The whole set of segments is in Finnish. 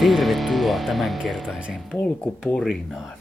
Tervetuloa tämänkertaiseen polkuporinaan.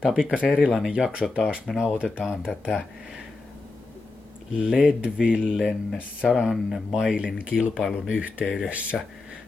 Tämä on pikkasen erilainen jakso taas. Me nauhoitetaan tätä Ledvillen sadan mailin kilpailun yhteydessä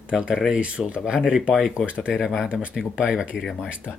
tältä reissulta. Vähän eri paikoista, tehdään vähän tämmöistä niin kuin päiväkirjamaista.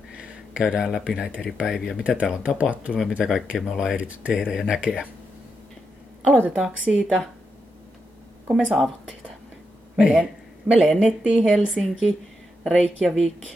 Käydään läpi näitä eri päiviä, mitä täällä on tapahtunut ja mitä kaikkea me ollaan ehditty tehdä ja näkeä. Aloitetaanko siitä, kun me saavuttiin tänne? Me, Niin. me lennettiin Helsinki, Reykjavik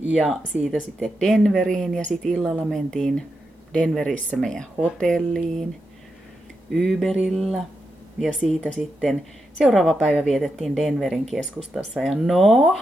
ja siitä sitten Denveriin. Ja sitten illalla mentiin Denverissä meidän hotelliin Uberillä. Ja siitä sitten seuraava päivä vietettiin Denverin keskustassa. Ja no,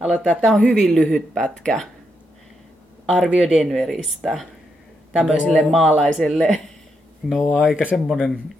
aloittaa, tämä on hyvin lyhyt pätkä, arvio Denveristä tämmöiselle No. maalaiselle. No aika semmoinen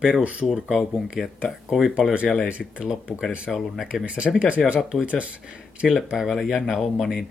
perussuurkaupunki, että kovin paljon siellä ei sitten loppukädessä ollut näkemistä. Se, mikä siellä sattui itse asiassa sille päivälle jännä homma, niin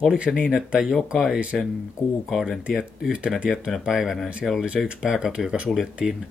oliko se niin, että jokaisen kuukauden tiet, yhtenä tiettynä päivänä niin siellä oli se yksi pääkatu, joka suljettiin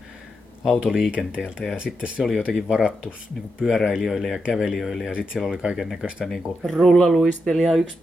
autoliikenteeltä ja sitten se oli jotenkin varattu niin kuin pyöräilijöille ja kävelijöille ja sitten siellä oli kaiken näköistä niin kuin rullaluistelija, yksi,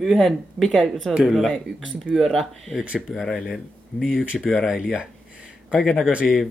yhden, mikä se on Kyllä. yksi pyörä. yksipyöräilijä, niin yksipyöräilijä. Kaiken näköisiä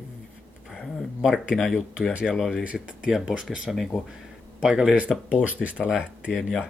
markkinajuttuja. Siellä oli sitten tienposkessa niin kuin paikallisesta postista lähtien ja,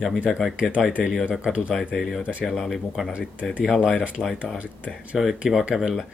ja mitä kaikkea taiteilijoita, katutaiteilijoita siellä oli mukana sitten, että ihan laidasta laitaa sitten. Se oli kiva kävellä,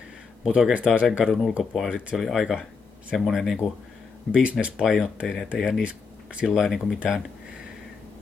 mutta oikeastaan sen kadun ulkopuolella sitten se oli aika semmoinen niin bisnespainotteinen, että eihän niissä sillä niin mitään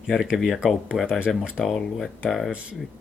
järkeviä kauppoja tai semmoista ollut, että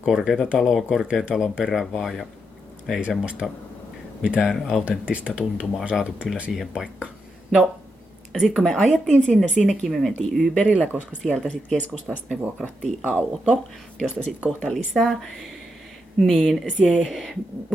korkeita taloa korkean talon perään vaan ja ei semmoista mitään autenttista tuntumaa saatu kyllä siihen paikkaan. No, sitten kun me ajettiin sinne, sinnekin me mentiin Uberillä, koska sieltä sitten keskustasta me vuokrattiin auto, josta sitten kohta lisää. Niin se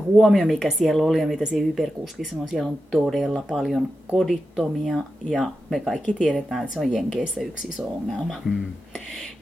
huomio, mikä siellä oli ja mitä se Uber-kuski sanoi, siellä on todella paljon kodittomia ja me kaikki tiedetään, että se on Jenkeissä yksi iso ongelma. Hmm.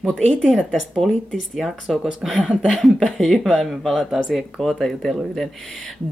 Mutta ei tehdä tästä poliittista jaksoa, koska tämän päivän me palataan siihen koota jutellut yhden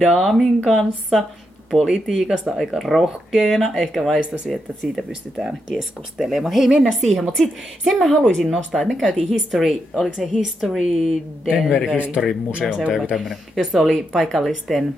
daamin kanssa politiikasta aika rohkeena. Ehkä vaistasi, että siitä pystytään keskustelemaan. Hei, mennä siihen. Mutta sitten sen mä haluaisin nostaa, että me käytiin History, oliko se History Denver History Museum tai joku tämmöinen. jossa oli paikallisten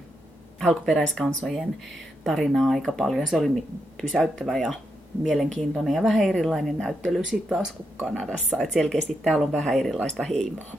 alkuperäiskansojen tarinaa aika paljon. Se oli pysäyttävä ja mielenkiintoinen ja vähän erilainen näyttely sitten taas kuin Kanadassa. Et selkeästi täällä on vähän erilaista heimoa.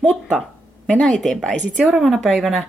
Mutta mennään eteenpäin. Sitten seuraavana päivänä,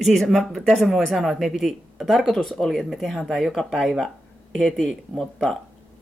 siis mä, tässä mä voin sanoa, että me piti, tarkoitus oli, että me tehdään tämä joka päivä heti, mutta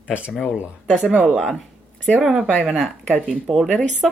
Tässä me ollaan. tässä me ollaan. Seuraavana päivänä käytiin Polderissa.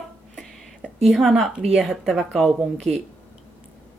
Ihana, viehättävä kaupunki.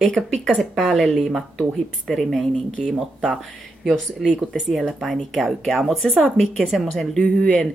Ehkä pikkasen päälle liimattuu hipsterimeininkiä, mutta jos liikutte siellä päin, niin käykää. Mutta sä saat Mikke semmoisen lyhyen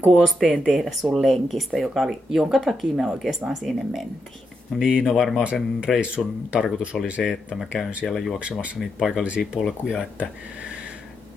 koosteen tehdä sun lenkistä, joka oli, jonka takia me oikeastaan sinne mentiin. No niin, no varmaan sen reissun tarkoitus oli se, että mä käyn siellä juoksemassa niitä paikallisia polkuja, että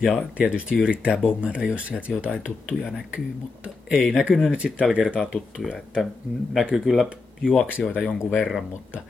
ja tietysti yrittää bongata, jos sieltä jotain tuttuja näkyy, mutta ei näkynyt nyt sitten tällä kertaa tuttuja, että näkyy kyllä juoksijoita jonkun verran, mutta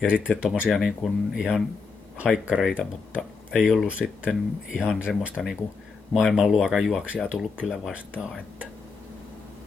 ja sitten tuommoisia niin kuin ihan haikkareita, mutta ei ollut sitten ihan semmoista niin kuin maailmanluokan juoksijaa tullut kyllä vastaan, että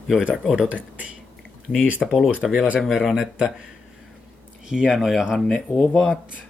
joita odotettiin. Niistä poluista vielä sen verran, että hienojahan ne ovat,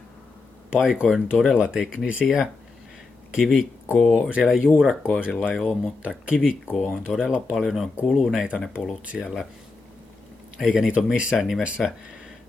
paikoin todella teknisiä. Kivikkoa, siellä juurakkoa sillä ei ole, mutta kivikkoa on todella paljon, on kuluneita ne polut siellä. Eikä niitä ole missään nimessä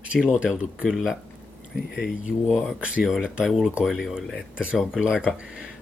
siloteltu kyllä juoksijoille tai ulkoilijoille, että se on kyllä aika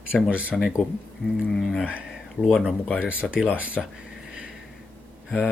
semmoisessa niin kuin, mm, luonnonmukaisessa tilassa.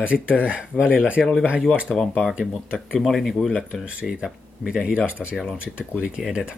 Sitten välillä siellä oli vähän juostavampaakin, mutta kyllä mä olin niin kuin yllättynyt siitä, miten hidasta siellä on sitten kuitenkin edetä.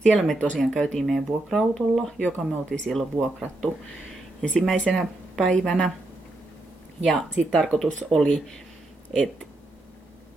Siellä me tosiaan käytiin meidän vuokra-autolla, joka me oltiin silloin vuokrattu ensimmäisenä päivänä. Ja sitten tarkoitus oli, että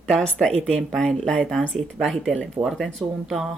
tästä eteenpäin lähdetään sitten vähitellen vuorten suuntaan.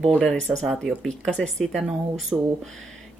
Boulderissa saatiin jo pikkasen sitä nousua.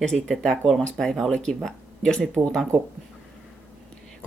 Ja sitten tämä kolmas päivä olikin, jos nyt puhutaan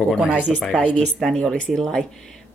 kokonaisista päivistä. päivistä, niin oli sillä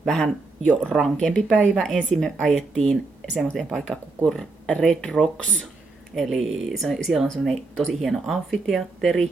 vähän jo rankempi päivä. Ensin me ajettiin semmoiseen paikkaan kuin Red Rocks, eli se, siellä on semmoinen tosi hieno amfiteatteri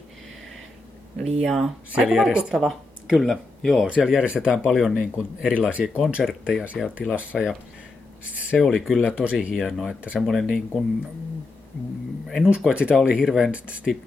ja siellä aika vaikuttava. Kyllä, joo. Siellä järjestetään paljon niin kuin erilaisia konsertteja siellä tilassa ja se oli kyllä tosi hienoa, että semmoinen niin kuin en usko, että sitä oli hirveän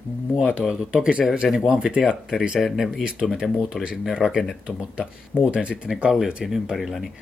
muotoiltu. Toki se, se niin kuin amfiteatteri, se, ne istuimet ja muut oli sinne rakennettu, mutta muuten sitten ne kalliot siinä ympärillä, niin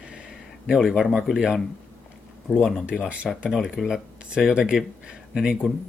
ne oli varmaan kyllä ihan luonnontilassa, että ne oli kyllä, se jotenkin, ne niin kuin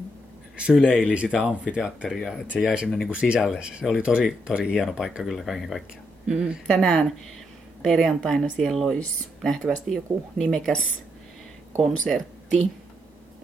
syleili sitä amfiteatteria, että se jäi sinne niin kuin sisälle. Se oli tosi, tosi hieno paikka kyllä kaiken kaikkiaan. Mm, tänään perjantaina siellä olisi nähtävästi joku nimekäs konsertti.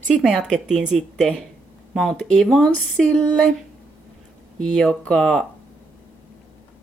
Sitten me jatkettiin sitten Mount Evansille, joka,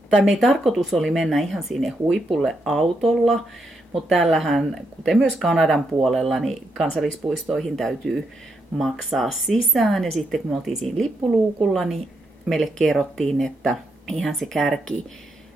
tai meidän tarkoitus oli mennä ihan sinne huipulle autolla, mutta täällähän, kuten myös Kanadan puolella, niin kansallispuistoihin täytyy maksaa sisään. Ja sitten kun me oltiin siinä lippuluukulla, niin meille kerrottiin, että ihan se kärki,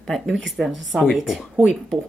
tai miksi sitä on huippu, huippu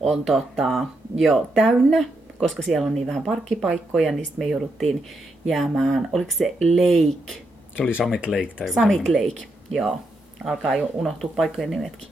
on tota, jo täynnä, koska siellä on niin vähän parkkipaikkoja, niin sitten me jouduttiin jäämään, oliko se Lake? Se oli Summit Lake. Tai Summit tämmöinen. Lake, joo. Alkaa jo unohtua paikkojen nimetkin.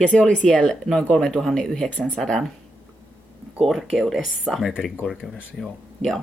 Ja se oli siellä noin 3900 korkeudessa. Metrin korkeudessa, joo. Joo.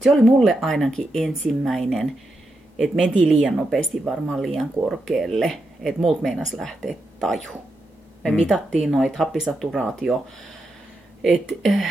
Se oli mulle ainakin ensimmäinen, että mentiin liian nopeasti varmaan liian korkealle, että multa meinas lähteä taju. Me mm. mitattiin noita happisaturaatio, että äh,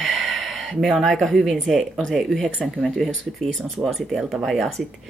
me on aika hyvin, se on se 90-95 on suositeltava ja sitten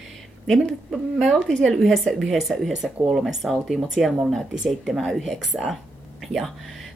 niin me, me oltiin siellä yhdessä, yhdessä, yhdessä kolmessa oltiin, mutta siellä mulla näytti seitsemää, yhdeksää. Ja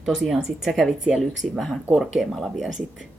tosiaan sit sä kävit siellä yksin vähän korkeammalla vielä sit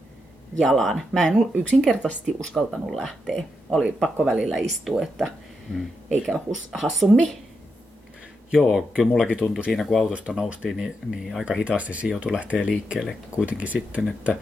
jalan. Mä en yksinkertaisesti uskaltanut lähteä. Oli pakko välillä istua, että hmm. eikä hassummi. Joo, kyllä mullakin tuntui siinä, kun autosta noustiin, niin, niin aika hitaasti se joutui lähteä liikkeelle kuitenkin sitten. Että,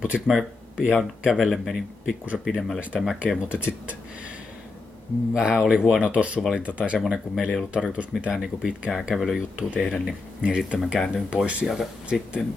mutta sitten mä ihan kävellen menin pikkusen pidemmälle sitä mäkeä, mutta sitten vähän oli huono tossuvalinta tai semmoinen, kun meillä ei ollut tarkoitus mitään niin kuin pitkää kävelyjuttua tehdä, niin, niin sitten mä käännyin pois sieltä sitten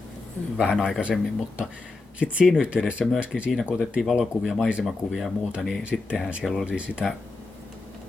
vähän aikaisemmin, mutta sitten siinä yhteydessä myöskin siinä, kun otettiin valokuvia, maisemakuvia ja muuta, niin sittenhän siellä oli sitä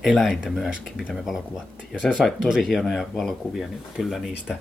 eläintä myöskin, mitä me valokuvattiin. Ja se sai tosi mm. hienoja valokuvia niin kyllä niistä.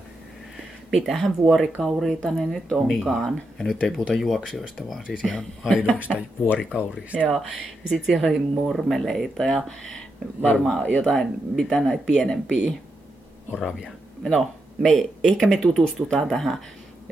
Mitähän vuorikauriita ne nyt onkaan. Niin. Ja nyt ei puhuta juoksijoista, vaan siis ihan aidoista vuorikaurista. Joo, ja sitten siellä oli murmeleita ja varmaan Joo. jotain, mitä näitä pienempiä. Oravia. No, me, ehkä me tutustutaan tähän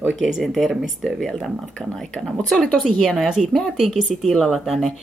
oikeaan termistöön vielä tämän matkan aikana. Mutta se oli tosi hieno ja siitä me jäätiinkin sitten illalla tänne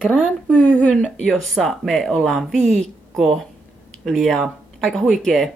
Grandpyyhyn, jossa me ollaan viikko ja aika huikea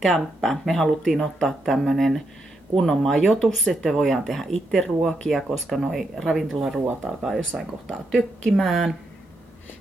kämppä. Me haluttiin ottaa tämmöinen kunnon majoitus, että voidaan tehdä itse ruokia, koska noi ravintolaruot alkaa jossain kohtaa tökkimään.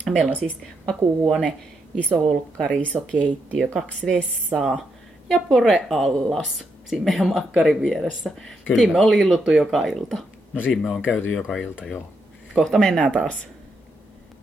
Meillä on siis makuuhuone, iso olkkari, iso keittiö, kaksi vessaa ja pore-allas siinä meidän makkarin vieressä. Kyllä. Siinä me on lilluttu joka ilta. No siinä me on käyty joka ilta, joo. Kohta mennään taas.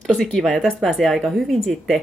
Tosi kiva ja tästä pääsee aika hyvin sitten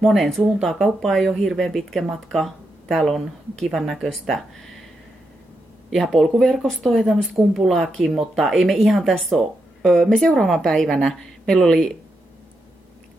monen suuntaan. Kauppa ei ole hirveän pitkä matka. Täällä on kivan näköistä ihan polkuverkostoa ja tämmöistä kumpulaakin, mutta ei me ihan tässä ole. Me seuraavan päivänä, meillä oli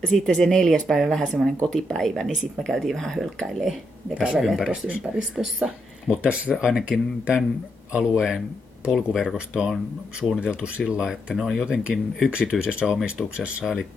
sitten se neljäs päivä vähän semmoinen kotipäivä, niin sitten me käytiin vähän hölkkäilee ja tässä ympäristössä. ympäristössä. Mutta tässä ainakin tämän alueen polkuverkosto on suunniteltu sillä, että ne on jotenkin yksityisessä omistuksessa, eli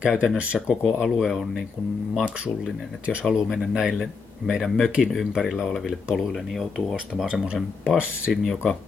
käytännössä koko alue on niin kuin maksullinen. Että jos haluaa mennä näille meidän mökin ympärillä oleville poluille, niin joutuu ostamaan semmoisen passin, joka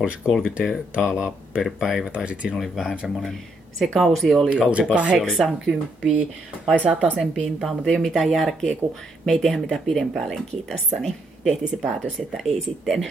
olisi 30 taalaa per päivä, tai sitten siinä oli vähän semmoinen... Se kausi oli joku 80 oli... vai sen pintaa, mutta ei ole mitään järkeä, kun me ei tehdä mitään pidempää lenkiä tässä, niin tehtiin se päätös, että ei sitten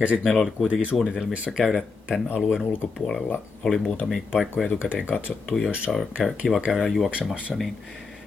Ja sitten meillä oli kuitenkin suunnitelmissa käydä tämän alueen ulkopuolella. Oli muutamia paikkoja etukäteen katsottu, joissa on kiva käydä juoksemassa, niin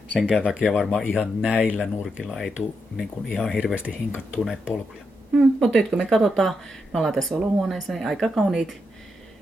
sen takia varmaan ihan näillä nurkilla ei tule niin kuin ihan hirveästi hinkattua näitä polkuja. Hmm, mutta nyt kun me katsotaan, me ollaan tässä olohuoneessa, niin aika kauniit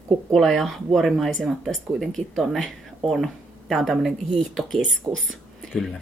kukkula- ja vuorimaisemat tästä kuitenkin tonne on. Tämä on tämmöinen hiihtokeskus. Kyllä.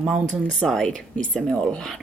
Mountainside, missä me ollaan.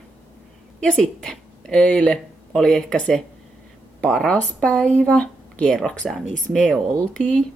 Ja sitten, eilen oli ehkä se paras päivä. Kierroksää, missä me oltiin.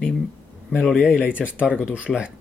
Niin, meillä oli eilen itse asiassa tarkoitus lähteä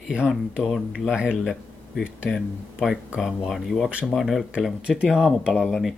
ihan tuohon lähelle yhteen paikkaan vaan juoksemaan hölkkälle, mutta sitten ihan aamupalalla, niin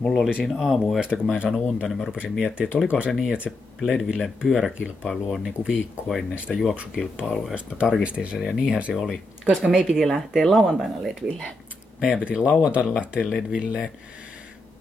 mulla oli siinä aamuyöstä, kun mä en saanut unta, niin mä rupesin miettimään, että oliko se niin, että se Ledvillen pyöräkilpailu on niin kuin viikko ennen sitä juoksukilpailua, ja sitten mä tarkistin sen, ja niinhän se oli. Koska me piti lähteä lauantaina Ledvilleen. Meidän piti lauantaina lähteä Ledvilleen.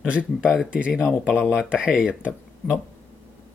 No sitten me päätettiin siinä aamupalalla, että hei, että no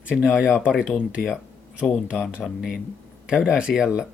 sinne ajaa pari tuntia suuntaansa, niin käydään siellä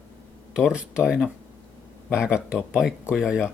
torstaina, vähän katsoa paikkoja ja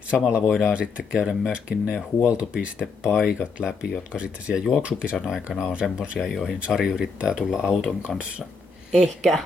samalla voidaan sitten käydä myöskin ne huoltopistepaikat läpi, jotka sitten siellä juoksukisan aikana on semmoisia, joihin Sari yrittää tulla auton kanssa. Ehkä.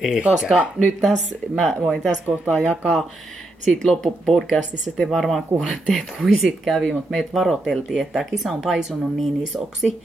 Ehkä. Koska nyt tässä, mä voin tässä kohtaa jakaa sitten loppupodcastissa te varmaan kuulette, että kuin sit kävi, mutta meitä varoteltiin, että tämä kisa on paisunut niin isoksi,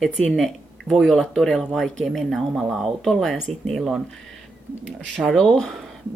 että sinne voi olla todella vaikea mennä omalla autolla ja sitten niillä on shuttle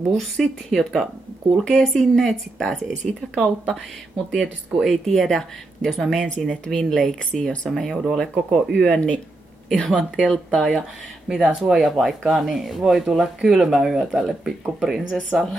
bussit, jotka kulkee sinne, että sitten pääsee sitä kautta. Mutta tietysti kun ei tiedä, jos mä menen sinne Twin Lakesiin, jossa mä joudun olemaan koko yön, niin ilman telttaa ja mitään suojapaikkaa, niin voi tulla kylmä yö tälle pikkuprinsessalle.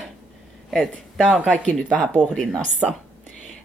Tämä on kaikki nyt vähän pohdinnassa.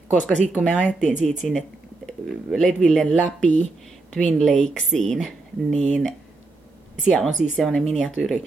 Koska sitten kun me ajettiin siitä sinne Ledvillen läpi Twin Lakesiin, niin siellä on siis sellainen miniatyyri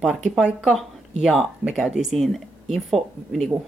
parkkipaikka, ja me käytiin siinä info, niin kuin,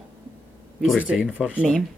Turisti-infossa. Niin,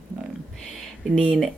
niin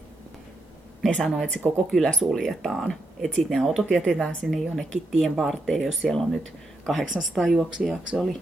ne sanoivat, että se koko kylä suljetaan. Että sitten ne autot jätetään sinne jonnekin tien varteen, jos siellä on nyt 800 juoksijaksi oli.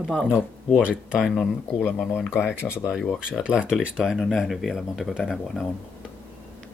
About. No vuosittain on kuulemma noin 800 juoksijaa. Lähtölistaa en ole nähnyt vielä, montako tänä vuonna on.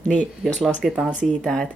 Niin, jos lasketaan siitä, että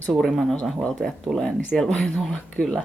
suurimman osan huoltajat tulee, niin siellä voi olla kyllä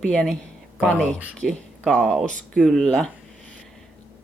pieni paniikki, kaos, kaos kyllä.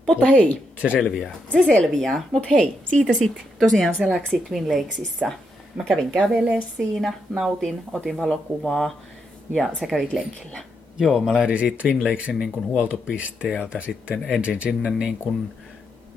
Mutta Mut hei. Se selviää. Se selviää. Mutta hei, siitä sitten tosiaan sä läksit Twin Lakesissa. Mä kävin kävelee siinä, nautin, otin valokuvaa ja sä kävit lenkillä. Joo, mä lähdin siitä Twin Lakesin niin kuin huoltopisteeltä sitten ensin sinne niin kuin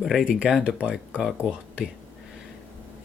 reitin kääntöpaikkaa kohti.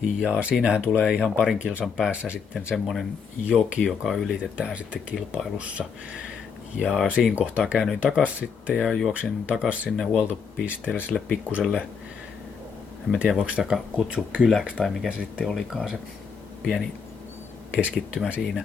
Ja siinähän tulee ihan parin kilsan päässä sitten semmoinen joki, joka ylitetään sitten kilpailussa. Ja siinä kohtaa käännyin takaisin sitten ja juoksin takaisin sinne huoltopisteelle sille pikkuselle, en tiedä voiko sitä kutsua kyläksi tai mikä se sitten olikaan se pieni keskittymä siinä.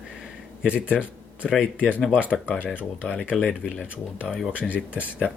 Ja sitten reittiä sinne vastakkaiseen suuntaan, eli Ledvillen suuntaan. Juoksin sitten sitä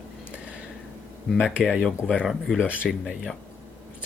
mäkeä jonkun verran ylös sinne ja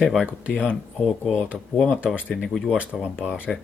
se vaikutti ihan ok. Huomattavasti niin kuin juostavampaa se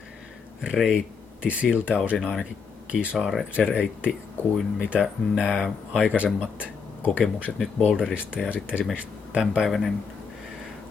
reitti siltä osin ainakin kisaa se reitti kuin mitä nämä aikaisemmat kokemukset nyt Boulderista ja sitten esimerkiksi tämänpäiväinen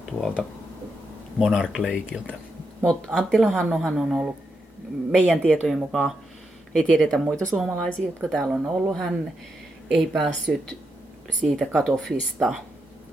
tuolta Monarch Lakeilta. Mutta Attila Hannuhan on ollut meidän tietojen mukaan, ei tiedetä muita suomalaisia, jotka täällä on ollut. Hän ei päässyt siitä katoffista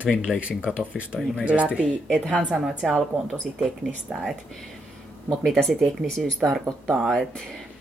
Twin Lakesin katoffista ilmeisesti. Läpi, että hän sanoi, että se alku on tosi teknistä, että, mutta mitä se teknisyys tarkoittaa, että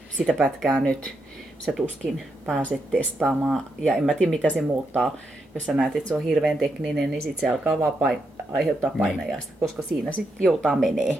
sitä pätkää nyt sä tuskin pääset testaamaan. Ja en mä tiedä, mitä se muuttaa. Jos sä näet, että se on hirveän tekninen, niin sitten se alkaa vaan pain- aiheuttaa niin. painajasta, niin. koska siinä sitten joutaa menee.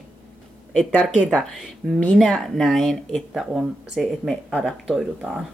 Et tärkeintä minä näen, että on se, että me adaptoidutaan,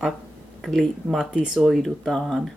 akklimatisoidutaan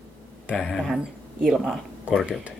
tähän, tähän ilmaan. Korkeuteen.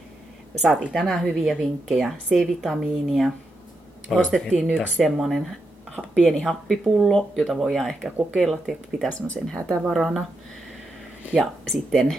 Saatiin tänään hyviä vinkkejä. C-vitamiinia. Paljon Ostettiin vettä. yksi semmoinen pieni happipullo, jota voidaan ehkä kokeilla ja pitää semmoisen hätävarana. Ja sitten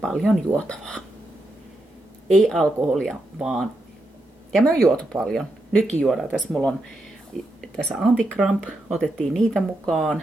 paljon juotavaa. Ei alkoholia, vaan... Ja me on juotu paljon. Nytkin juodaan. Tässä mulla on tässä antikramp, otettiin niitä mukaan.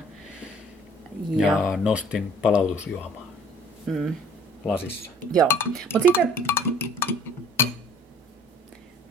Ja, ja nostin palautusjuomaa. Mm. Lasissa. Joo. Mutta sitten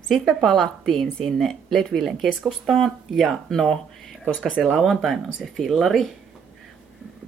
Sitten me palattiin sinne Ledvillen keskustaan ja no, koska se lauantaina on se fillari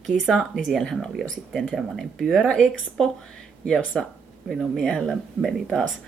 kisa, niin siellähän oli jo sitten semmoinen pyöräexpo, jossa minun miehellä meni taas,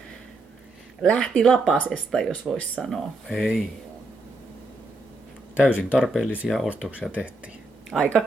lähti lapasesta, jos voisi sanoa. Ei. Täysin tarpeellisia ostoksia tehtiin. Aika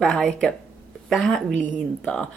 vähän ehkä vähän ylihintaa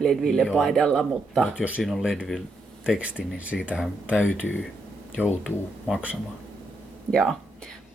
Ledville-paidalla, mutta... Mutta jos siinä on Ledville-teksti, niin siitähän täytyy, joutuu maksamaan. Joo,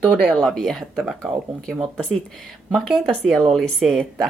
todella viehättävä kaupunki, mutta sitten makeinta siellä oli se, että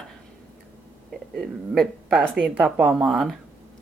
me päästiin tapaamaan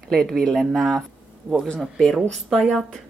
Ledville nämä, voiko sanoa, perustajat.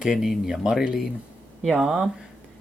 Kenin ja Marilin. Jaa.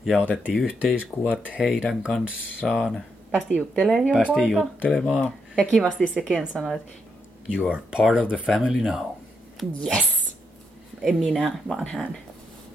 Ja otettiin yhteiskuvat heidän kanssaan. Päästiin juttelemaan Päästiin juttelemaan. Ja kivasti se Ken sanoi, että You are part of the family now. Yes! En minä, vaan hän.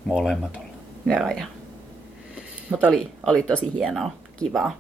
Molemmat ollaan. Joo, joo. Mutta oli, oli tosi hienoa, kivaa.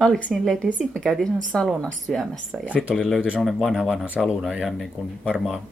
Oliko siinä löytyi? Sitten me käytiin sen salunassa syömässä. Ja... Sitten oli löytyi sellainen vanha vanha saluna, ihan niin kuin varmaan,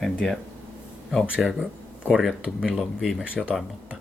en tiedä, onko siellä korjattu milloin viimeksi jotain, mutta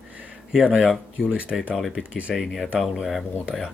hienoja julisteita oli pitkin seiniä, tauluja ja muuta. Ja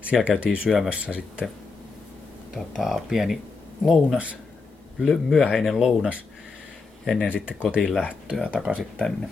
siellä käytiin syömässä sitten tota, pieni lounas, myöhäinen lounas ennen sitten kotiin lähtöä takaisin tänne.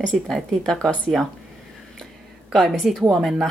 Ja sitä etiin takaisin ja kai me sitten huomenna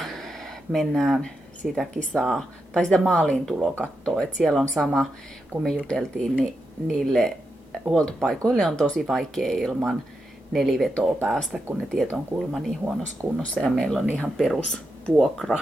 mennään sitä kisaa, tai sitä maaliin tuloa katsoa, että siellä on sama, kun me juteltiin, niin niille huoltopaikoille on tosi vaikea ilman nelivetoa päästä, kun ne tiet on kuulemma niin huonossa kunnossa ja meillä on ihan perusvuokra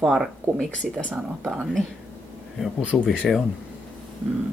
farkku, miksi sitä sanotaan. Niin. Joku suvi se on. Mm.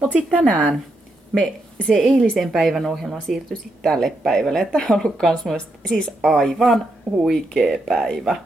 Mutta sitten tänään me, se eilisen päivän ohjelma siirtyi sitten tälle päivälle. Tämä on ollut kans siis aivan huikea päivä.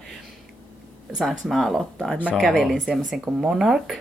Saanko mä aloittaa? Et mä Saa. kävelin semmoisen kuin Monarch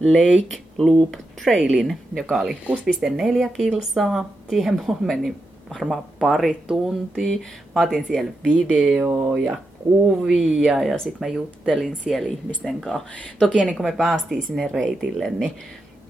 Lake Loop Trailin, joka oli 6,4 kilsaa. Siihen mulla meni varmaan pari tuntia. Mä otin siellä video ja kuvia ja sitten mä juttelin siellä ihmisten kanssa. Toki ennen kuin me päästiin sinne reitille, niin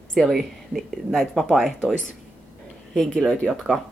siellä oli näitä vapaaehtoishenkilöitä, jotka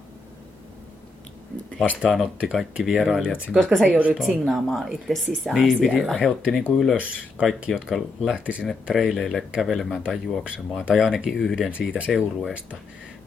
vastaanotti kaikki vierailijat sinne. Koska sä joudut signaamaan itse sisään niin, siellä. Piti, he otti niin kuin ylös kaikki, jotka lähti sinne treileille kävelemään tai juoksemaan, tai ainakin yhden siitä seurueesta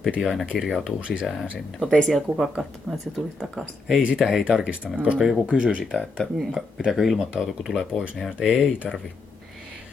piti aina kirjautua sisään sinne. Mutta ei siellä kukaan katsonut, että se tuli takaisin. Ei, sitä he ei tarkistanut, mm. koska joku kysyi sitä, että mm. pitääkö ilmoittautua, kun tulee pois, niin hän että ei tarvi.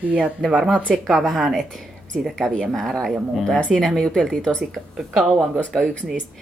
Ja ne varmaan tsekkaa vähän, että siitä kävijämäärää ja muuta. Mm. Ja siinä me juteltiin tosi kauan, koska yksi niistä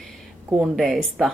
kundeista,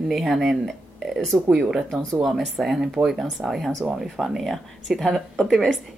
niin hänen sukujuuret on Suomessa ja hänen poikansa on ihan Suomi-fani. Ja sitten hän otti meistä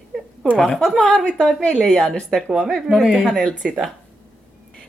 kuvaa. Hän... Mutta mä harvittaa, että meille ei jäänyt sitä kuvaa. Me ei no niin. häneltä sitä.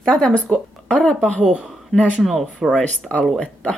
Tämä on tämmöistä kuin Arapaho National Forest-aluetta.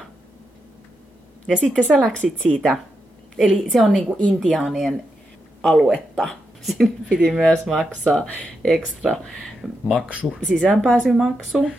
Ja sitten sä läksit siitä, eli se on niin kuin intiaanien aluetta. Sinne piti myös maksaa ekstra maksu. sisäänpääsymaksu.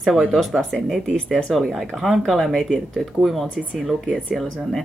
Sä voit mm. ostaa sen netistä ja se oli aika hankala. Me ei tiedetty, että kuinka monta sitten siinä luki, että siellä on sellainen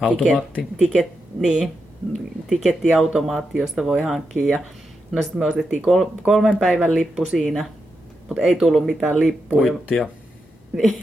Automaatti. Tiket, tiket, niin, tikettiautomaatti, josta voi hankkia. Ja, no sitten me ostettiin kol, kolmen päivän lippu siinä mutta ei tullut mitään lippuja. Kuittia. Niin,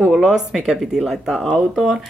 ulos, mikä piti laittaa autoon.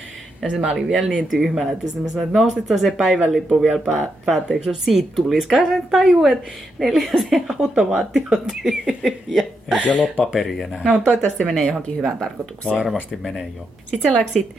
Ja se mä olin vielä niin tyhmä, että sitten mä sanoin, että nostit se päivänlippu vielä pää, päätteeksi, jos siitä tulisi. Kai sen tajuu, että neljä se automaatti on tyhjä. Ei siellä ole paperia enää. No, toivottavasti se menee johonkin hyvään tarkoitukseen. Varmasti menee jo. Sitten sä läksit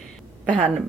vähän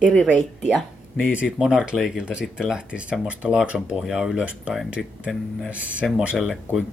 eri reittiä. Niin, siitä Monarch Lakeilta sitten lähti semmoista laakson ylöspäin sitten semmoiselle kuin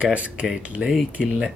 Cascade Lakeille.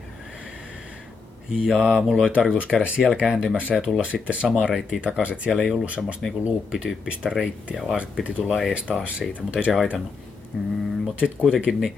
Ja mulla oli tarkoitus käydä siellä kääntymässä ja tulla sitten samaan reittiin takaisin. Että siellä ei ollut semmoista niinku luuppityyppistä reittiä, vaan sitten piti tulla ees taas siitä, mutta ei se haitannut. Mm, mutta sitten kuitenkin, niin,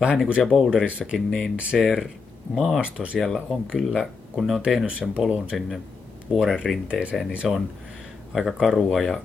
vähän niin kuin siellä Boulderissakin, niin se maasto siellä on kyllä, kun ne on tehnyt sen polun sinne vuoren rinteeseen, niin se on aika karua ja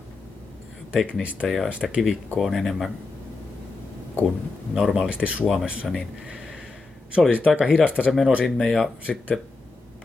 teknistä ja sitä kivikkoa on enemmän kuin normaalisti Suomessa, niin se oli sitten aika hidasta se meno sinne ja sitten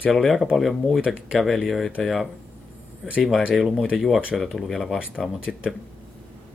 siellä oli aika paljon muitakin kävelijöitä ja siinä vaiheessa ei ollut muita juoksijoita tullut vielä vastaan, mutta sitten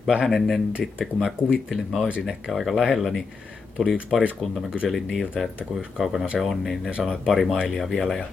vähän ennen sitten, kun mä kuvittelin, että mä olisin ehkä aika lähellä, niin tuli yksi pariskunta, mä kyselin niiltä, että kuinka kaukana se on, niin ne sanoivat, pari mailia vielä ja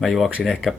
mä juoksin ehkä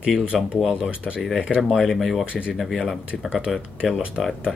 kilsan puolitoista siitä. Ehkä sen maili mä juoksin sinne vielä, mutta sitten mä katsoin että kellosta, että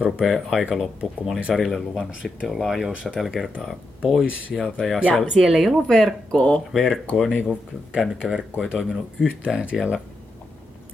rupeaa aika loppu, kun mä olin Sarille luvannut sitten olla ajoissa tällä kertaa pois sieltä. Ja, ja siellä, siellä ei ollut verkkoa. Verkkoa, niin kuin kännykkäverkko ei toiminut yhtään siellä.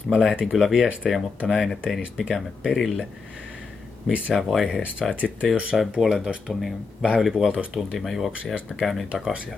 Mä lähetin kyllä viestejä, mutta näin, että ei niistä mikään mene perille missään vaiheessa. Et sitten jossain puolentoista tunnin, vähän yli puolitoista tuntia mä juoksin ja sitten mä käyn takaisin.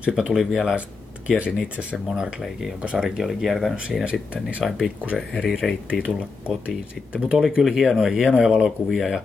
Sitten mä tulin vielä ja kiersin itse sen Monarch Lakein, jonka Sarikin oli kiertänyt siinä sitten, niin sain pikkusen eri reittiä tulla kotiin sitten. Mutta oli kyllä hienoja, hienoja valokuvia ja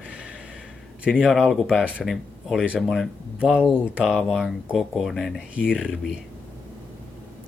siinä ihan alkupäässä niin oli semmoinen valtavan kokoinen hirvi,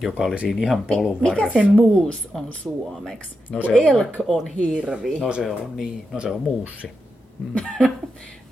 joka oli siinä ihan polun Mikä se muus on suomeksi? No se elk on, on hirvi. No se on niin, no se on muussi. Mm.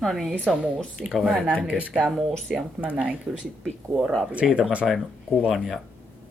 no niin, iso muussi. Kavereiden mä en nähnyt yhtään muussia, mutta mä näin kyllä sit pikku oravia. Siitä mä sain kuvan ja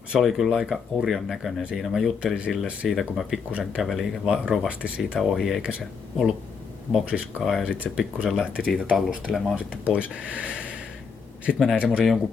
se oli kyllä aika hurjan näköinen siinä. Mä juttelin sille siitä, kun mä pikkusen kävelin rovasti siitä ohi, eikä se ollut moksiskaa ja sitten se pikkusen lähti siitä tallustelemaan sitten pois. Sitten mä näin semmoisen jonkun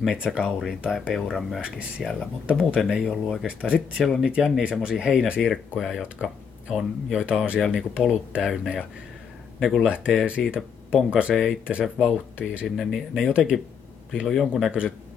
metsäkauriin tai peuran myöskin siellä, mutta muuten ei ollut oikeastaan. Sitten siellä on niitä jänniä semmoisia heinäsirkkoja, jotka on, joita on siellä niinku polut täynnä ja ne kun lähtee siitä ponkasee itsensä vauhtiin sinne, niin ne jotenkin, niillä on jonkunnäköiset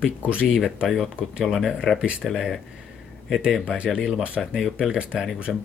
pikkusiivet tai jotkut, jolla ne räpistelee eteenpäin siellä ilmassa, että ne ei ole pelkästään niin kuin sen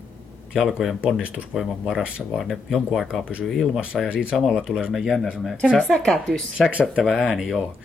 jalkojen ponnistusvoiman varassa, vaan ne jonkun aikaa pysyy ilmassa ja siinä samalla tulee sellainen jännä sellainen sä, säkätys. säksättävä ääni, joo.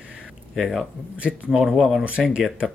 Ja, ja sitten mä oon huomannut senkin, että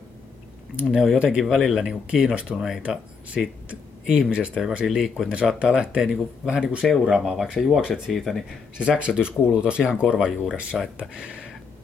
ne on jotenkin välillä niin kuin kiinnostuneita siitä ihmisestä, joka siinä liikkuu, että ne saattaa lähteä niin kuin, vähän niin kuin seuraamaan, vaikka sä juokset siitä, niin se säksätys kuuluu tosi ihan korvan juuressa, että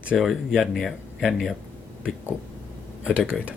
se on jänniä, jänniä pikku ötököitä.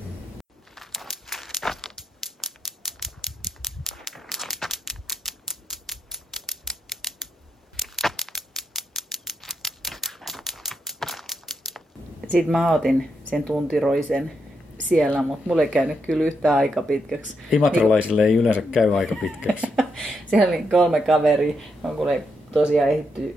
Sitten mä otin sen tuntiroisen siellä, mutta mulle ei käynyt kyllä yhtä aika pitkäksi. Imatralaisille niin... ei yleensä käy aika pitkäksi. siellä oli kolme kaveri, kun ei tosiaan ehditty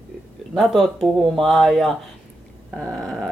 Natot puhumaan ja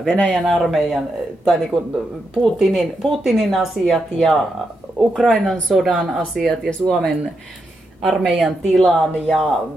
Venäjän armeijan, tai niin kuin Putinin, Putinin asiat ja Ukrainan sodan asiat ja Suomen armeijan tilan ja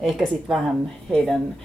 ehkä sitten vähän heidän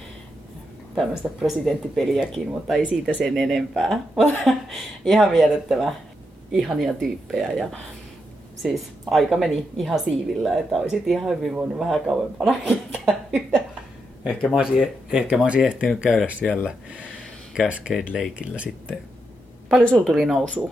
tämmöistä presidenttipeliäkin, mutta ei siitä sen enempää. ihan miellyttävä, ihania tyyppejä ja siis aika meni ihan siivillä, että olisit ihan hyvin voinut vähän kauempana käydä. Ehkä mä, olisin, ehkä mä olisin ehtinyt käydä siellä Cascade Lakeillä sitten. Paljon sulla tuli nousu?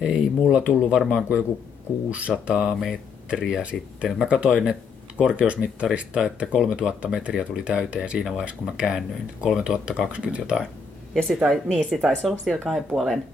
Ei mulla tullut varmaan kuin joku 600 metriä sitten. Mä katsoin, että korkeusmittarista, että 3000 metriä tuli täyteen siinä vaiheessa, kun mä käännyin. 3020 jotain. Ja se, tai, niin, se taisi olla siellä kahden puolen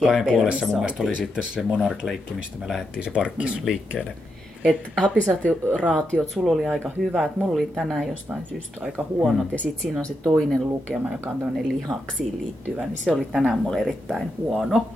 Kahden puolessa mun mielestä oli sitten se Monarch Lake, mistä me lähdettiin se parkkis mm. liikkeelle. Et hapisatiraatiot, sulla oli aika hyvä, että mulla oli tänään jostain syystä aika huonot, mm. ja sitten siinä on se toinen lukema, joka on tämmöinen lihaksiin liittyvä, niin se oli tänään mulla erittäin huono,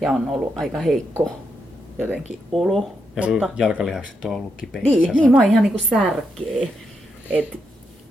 ja on ollut aika heikko jotenkin olo. Ja sun mutta... jalkalihakset on ollut kipeitä. Niin, niin mä oon ihan niin kuin särkeä. Et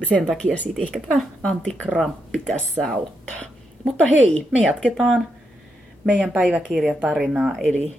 sen takia siitä ehkä tämä antikramppi tässä auttaa. Mutta hei, me jatketaan meidän päiväkirjatarinaa, eli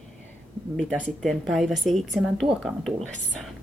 mitä sitten päivä seitsemän tuokaan tullessaan.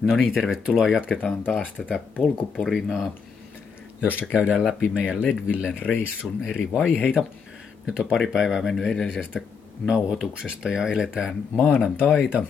No niin, tervetuloa. Jatketaan taas tätä polkuporinaa, jossa käydään läpi meidän Ledvillen reissun eri vaiheita. Nyt on pari päivää mennyt edellisestä nauhoituksesta ja eletään maanantaita.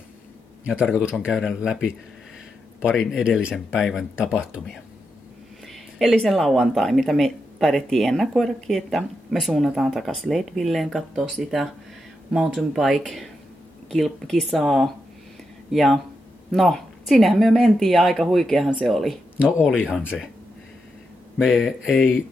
Ja tarkoitus on käydä läpi parin edellisen päivän tapahtumia. Eli se lauantai, mitä me taidettiin ennakoidakin, että me suunnataan takaisin Ledvilleen katsoa sitä mountain bike kisaa. Ja no, sinnehän me mentiin ja aika huikeahan se oli. No olihan se. Me ei,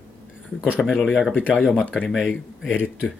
koska meillä oli aika pitkä ajomatka, niin me ei ehditty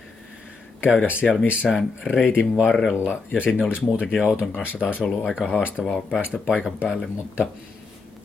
käydä siellä missään reitin varrella ja sinne olisi muutenkin auton kanssa taas ollut aika haastavaa päästä paikan päälle, mutta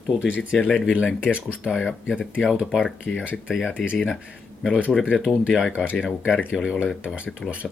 tultiin sitten siihen Ledvillen keskustaan ja jätettiin auto parkkiin ja sitten jäätiin siinä. Meillä oli suurin piirtein tunti aikaa siinä, kun kärki oli oletettavasti tulossa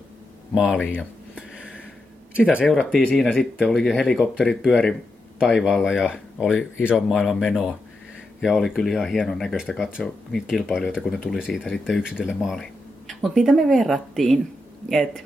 maaliin ja sitä seurattiin siinä sitten, oli helikopterit pyöri taivaalla ja oli ison maailman menoa. Ja oli kyllä ihan hienon näköistä katsoa niitä kilpailijoita, kun ne tuli siitä sitten yksitellen maaliin. Mutta mitä me verrattiin, että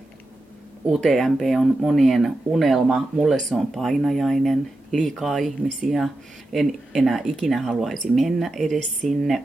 UTMP on monien unelma, mulle se on painajainen, liikaa ihmisiä, en enää ikinä haluaisi mennä edes sinne.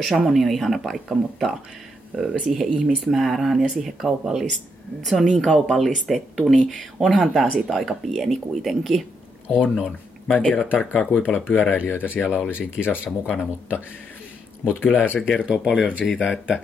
Chamonix on ihana paikka, mutta siihen ihmismäärään ja siihen kaupallist, se on niin kaupallistettu, niin onhan tämä siitä aika pieni kuitenkin. On, on. Mä en tiedä Et... tarkkaan kuinka paljon pyöräilijöitä siellä oli siinä kisassa mukana, mutta, mutta kyllähän se kertoo paljon siitä, että,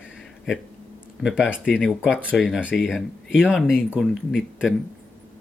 että me päästiin niin kuin katsojina siihen ihan niin kuin niiden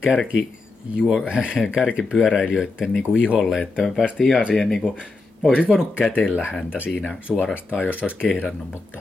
kärki, juo, kärkipyöräilijöiden niin kuin iholle, että me päästiin ihan siihen, niin kuin, olisit voinut kätellä häntä siinä suorastaan, jos olisi kehdannut, mutta...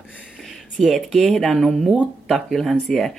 Sie et kehdannut, mutta kyllähän sie,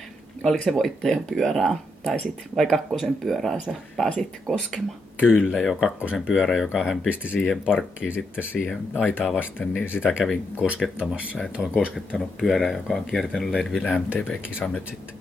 oliko se voittajan pyörää, tai sitten vai kakkosen pyörää sä pääsit koskemaan? Kyllä, jo kakkosen pyörä, joka hän pisti siihen parkkiin sitten siihen aitaa vasten, niin sitä kävin koskettamassa. Että olen koskettanut pyörää, joka on kiertänyt Ledville MTB-kisan nyt sitten.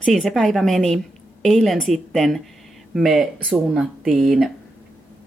Siinä se päivä meni. Eilen sitten me suunnattiin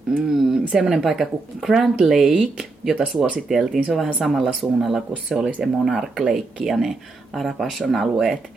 mm, semmoinen paikka kuin Grand Lake, jota suositeltiin. Se on vähän samalla suunnalla kuin se oli se Monarch Lake ja ne Arapashon alueet.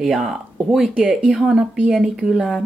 Ja huikea, ihana pieni kylä,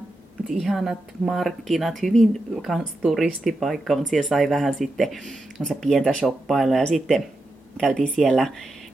ihanat markkinat, hyvin kans turistipaikka, mutta siellä sai vähän sitten on se pientä shoppailla ja sitten käytiin siellä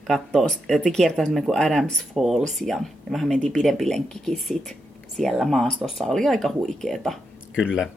katsoa, kiertäisimme kuin Adams Falls ja vähän mentiin pidempi lenkkikin sit siellä maastossa. Oli aika huikeeta. Kyllä.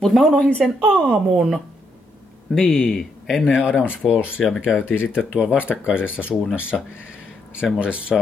Mutta mä unohdin sen aamun. Niin, ennen Adams Fallsia me käytiin sitten tuolla vastakkaisessa suunnassa semmoisessa,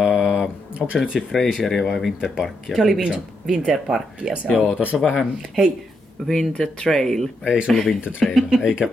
onko se nyt sitten Frasieria vai Winterparkia? Se oli Win- Winterparkia se on. Joo, tuossa on vähän... Hei, Winter Trail. Ei se ollut Winter Trail, eikä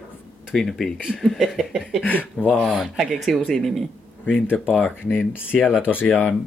Twin Peaks, vaan... Hän keksi uusia nimiä. Winter Park, niin siellä tosiaan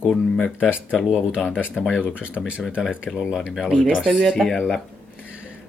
kun me tästä luovutaan tästä majoituksesta, missä me tällä hetkellä ollaan, niin me aloitetaan siellä.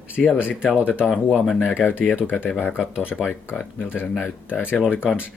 Siellä sitten aloitetaan huomenna ja käytiin etukäteen vähän katsoa se paikka, että miltä se näyttää. Ja siellä oli myös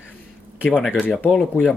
kivan näköisiä polkuja,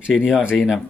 siinä ihan siinä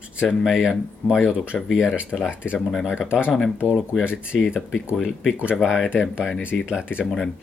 sen meidän majoituksen vierestä lähti semmoinen aika tasainen polku ja sitten siitä pikku, pikkusen vähän eteenpäin, niin siitä lähti semmoinen,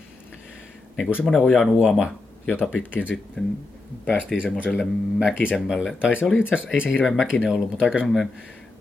niin kuin semmoinen ojan uoma, jota pitkin sitten päästiin semmoiselle mäkisemmälle, tai se oli itse asiassa, ei se hirveän mäkinen ollut, mutta aika semmoinen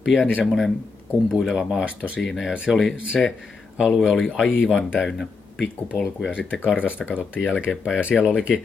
pieni semmoinen kumpuileva maasto siinä. Ja se, oli, se alue oli aivan täynnä pikkupolkuja sitten kartasta katsottiin jälkeenpäin. Ja siellä olikin,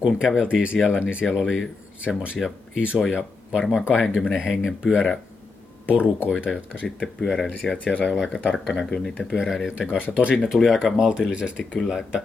kun käveltiin siellä, niin siellä oli semmoisia isoja, varmaan 20 hengen pyöräporukoita, jotka sitten pyöräili sieltä. Siellä sai olla aika tarkkana kyllä niiden pyöräilijöiden kanssa. Tosin ne tuli aika maltillisesti kyllä, että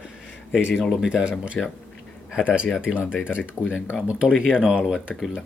ei siinä ollut mitään semmoisia hätäisiä tilanteita sitten kuitenkaan, mutta oli hieno aluetta kyllä.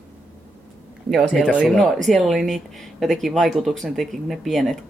Joo, siellä oli, no, siellä oli niitä jotenkin vaikutuksen teki ne pienet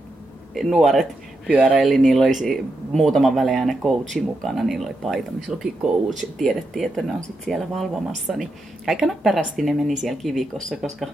nuoret pyöräili, niillä olisi muutaman välein aina coachi mukana, niillä oli paita, missä luki coach, tiedettiin, että ne on sitten siellä valvomassa, niin aika näppärästi ne meni siellä kivikossa, koska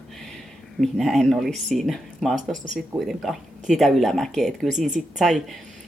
minä en olisi siinä maastossa sitten kuitenkaan sitä ylämäkeä, että kyllä siinä sitten sai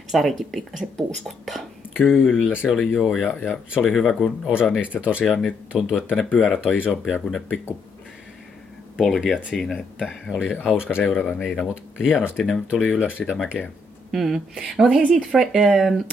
Sarikin pikkasen puuskuttaa. Kyllä, se oli joo, ja, ja se oli hyvä, kun osa niistä tosiaan niin tuntui, että ne pyörät on isompia kuin ne pikku polkiat siinä, että oli hauska seurata niitä, mutta hienosti ne tuli ylös sitä mäkeä. Mm. No hei siitä äh,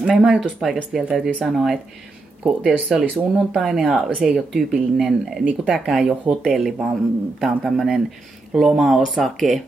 meidän majoituspaikasta vielä täytyy sanoa, että kun tietysti se oli sunnuntaina ja se ei ole tyypillinen, niin kuin tämäkään ei ole hotelli, vaan tämä on tämmöinen lomaosake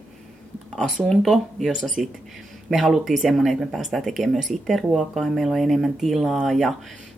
asunto, jossa sitten me haluttiin semmoinen, että me päästään tekemään myös itse ruokaa ja meillä on enemmän tilaa ja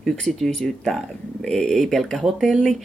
yksityisyyttä, ei pelkkä hotelli.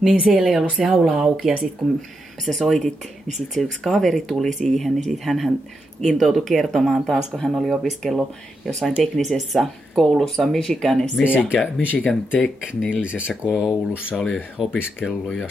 Niin siellä ei ollut se aula auki ja sitten kun sä soitit, niin sitten se yksi kaveri tuli siihen, niin sitten hän intoutui kertomaan taas, kun hän oli opiskellut jossain teknisessä koulussa Michiganissa. Michigan, ja... Michigan teknillisessä koulussa oli opiskellut ja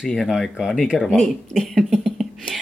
siihen aikaan, niin kerro vaan. Niin, niin.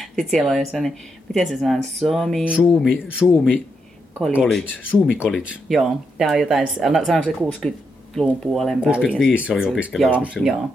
Sitten siellä oli jossain, miten se sanoo, Suomi... Suumi, Suumi College. College. Suumi College. Joo, tämä on jotain, sanoiko se 60-luvun puolen 65 väliin. oli opiskellut joo, silloin. Joo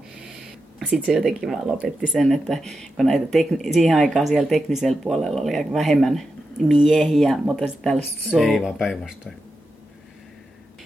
sitten se jotenkin vaan lopetti sen, että kun näitä tekni- siihen aikaan siellä teknisellä puolella oli vähemmän miehiä, mutta sitten täällä so- Ei vaan päinvastoin.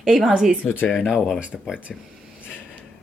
Ei vaan siis... Nyt se jäi nauhalle sitä paitsi.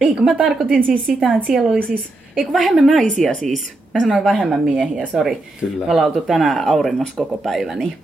Ei, kun mä tarkoitin siis sitä, että siellä oli siis... Ei kun vähemmän naisia siis. Mä sanoin vähemmän miehiä, sori. Kyllä. Me ollaan oltu tänään auringossa koko päivä, niin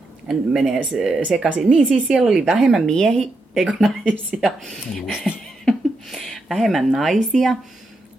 menee se- sekaisin. Niin siis siellä oli vähemmän miehi, eikö naisia? vähemmän naisia.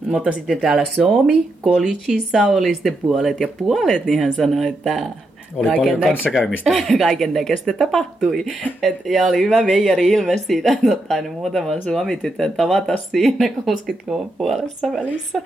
Mutta sitten täällä Suomi, Kolicissa oli sitten puolet ja puolet, niin hän sanoi, että Oli paljon kanssakäymistä. Kaiken näköistä tapahtui. Et, ja oli hyvä veijari ilme siitä, että tainnut muutaman suomitytön tavata siinä 60-luvun puolessa välissä.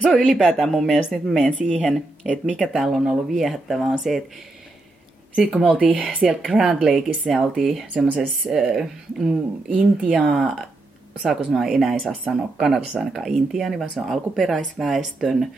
Se on ylipäätään mun mielestä, nyt menen siihen, että mikä täällä on ollut viehättävää on se, että sitten kun me oltiin siellä Grand Lakeissa ja oltiin semmoisessa äh, Intia, saako sanoa, enää ei saa sanoa Kanadassa ainakaan Intiaani, vaan se on alkuperäisväestön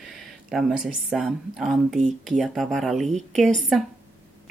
tämmöisessä antiikki- ja tavaraliikkeessä.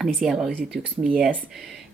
Niin siellä oli sitten yksi mies,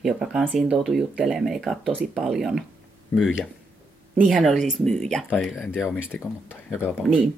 joka kanssa intoutui juttelemaan meitä tosi paljon. Myyjä. Niin hän oli siis myyjä. Tai en tiedä omistiko, mutta joka tapauksessa. Niin.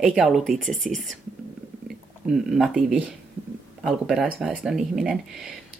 Eikä ollut itse siis natiivi alkuperäisväestön ihminen.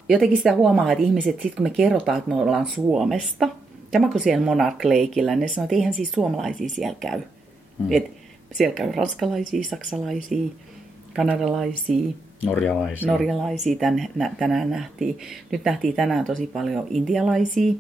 Jotenkin sitä huomaa, että ihmiset, sit kun me kerrotaan, että me ollaan Suomesta, tämä kun siellä Monarch Lakeillä, ne sanoo, että eihän siis suomalaisia siellä käy. Hmm. Et siellä käy ranskalaisia, saksalaisia, kanadalaisia, Norjalaisia. norjalaisia tän, nä, tänään nähtiin. Nyt nähtiin tänään tosi paljon intialaisia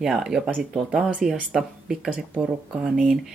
ja jopa sitten tuolta Aasiasta pikkasen porukkaa, niin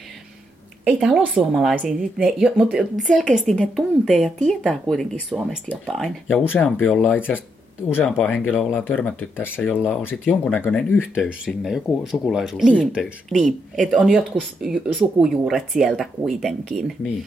ei täällä ole suomalaisia, ne, jo, mutta selkeästi ne tuntee ja tietää kuitenkin Suomesta jotain. Ja useampi ollaan itse asiassa useampaa henkilöä ollaan törmätty tässä, jolla on sitten jonkunnäköinen yhteys sinne, joku sukulaisuusyhteys. Niin, että on jotkut ju- sukujuuret sieltä kuitenkin. Niin.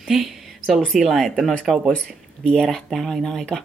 Se on ollut sillä että noissa kaupoissa vierähtää aina aika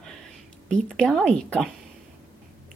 pitkä aika.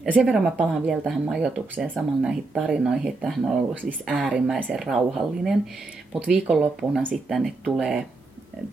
Ja sen verran mä palaan vielä tähän majoitukseen samalla näihin tarinoihin, että hän on ollut siis äärimmäisen rauhallinen. Mutta viikonloppuna sitten tänne tulee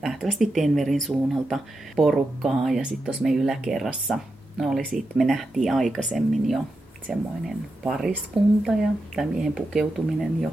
nähtävästi Denverin suunnalta porukkaa ja sitten tuossa me yläkerrassa no oli sit, me nähtiin aikaisemmin jo semmoinen pariskunta ja tämä miehen pukeutuminen jo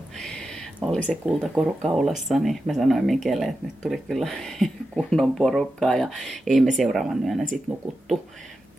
oli se kultakoru kaulassa, niin mä sanoin Mikelle, että nyt tuli kyllä kunnon porukkaa ja ei me seuraavan yönä sitten nukuttu,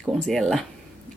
kun siellä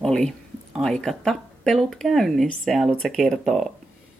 oli aikatappelut käynnissä. Ja haluatko kertoa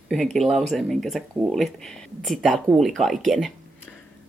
yhdenkin lauseen, minkä sä kuulit? Sitten kuuli kaiken.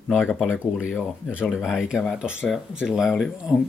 No aika paljon kuuli joo, ja se oli vähän ikävää tuossa, ja sillä oli, on,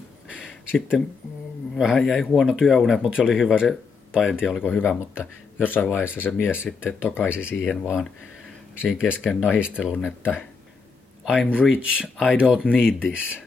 sitten vähän jäi huono työunet, mutta se oli hyvä se, tai en tiedä oliko hyvä, mutta jossain vaiheessa se mies sitten tokaisi siihen vaan siinä kesken nahistelun, että I'm rich, I don't need this.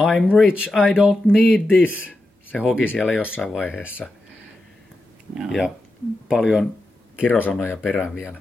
I'm rich, I don't need this. Se hoki siellä jossain vaiheessa. Joo. Ja paljon kirosanoja perään vielä.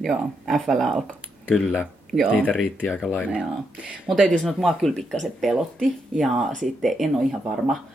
Joo, FL alkoi. Kyllä, Joo. niitä riitti aika lailla. Joo. Mutta täytyy sanoa, että mua kyllä pikkasen pelotti. Ja sitten en ole ihan varma,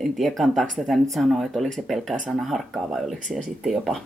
en tiedä kantaako tätä nyt sanoa, että oliko se pelkkää sana harkkaa vai oliko se sitten jopa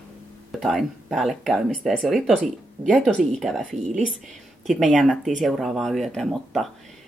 jotain päällekäymistä. Ja se oli tosi, jäi tosi ikävä fiilis. Sitten me jännättiin seuraavaa yötä, mutta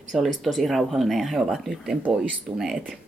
se olisi tosi rauhallinen ja he ovat nyt poistuneet.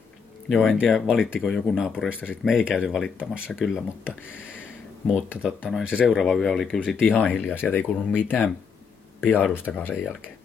Joo, en tiedä valittiko joku naapurista, sitten me ei käyty valittamassa kyllä, mutta, mutta totta noin, se seuraava yö oli kyllä sit ihan hiljaa, sieltä ei kuulunut mitään pihahdustakaan sen jälkeen.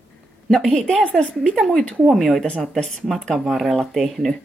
No hei, tehdään tässä, mitä muita huomioita sä oot tässä matkan varrella tehnyt?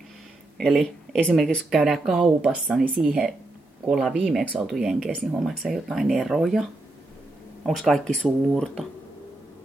Eli esimerkiksi kun käydään kaupassa, niin siihen, kun ollaan viimeksi oltu Jenkeissä, niin huomaatko jotain eroja? Onko kaikki suurta?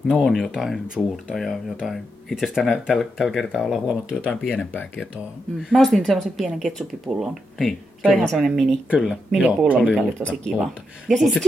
No on jotain suurta ja jotain, itse asiassa tänä, tällä, tällä kertaa ollaan huomattu jotain pienempääkin, että on, Mm. Mä ostin semmoisen pienen ketsupipullon. niin. Se on ihan semmoinen mini, Kyllä, minipullo, joo, se oli mikä oli uutta, tosi kiva. uutta. Ja siis sit-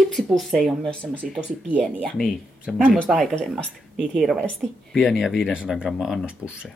on myös semmoisia tosi pieniä. Niin, Mä en muista aikaisemmasta niitä hirveästi. pieniä 500 gramman annospusseja.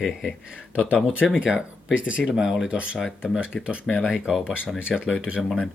Hehe. Tota, Mutta se, mikä pisti silmään, oli tuossa, että myöskin tuossa meidän lähikaupassa, niin sieltä löytyi semmoinen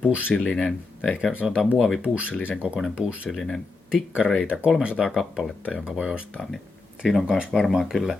pussillinen, ehkä sanotaan muovipussillisen kokoinen pussillinen tikkareita, 300 kappaletta, jonka voi ostaa. Niin siinä on myös varmaan kyllä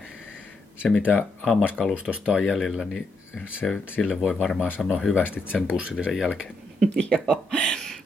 se, mitä hammaskalustosta on jäljellä, niin se, sille voi varmaan sanoa hyvästi sen pussillisen jälkeen. Joo.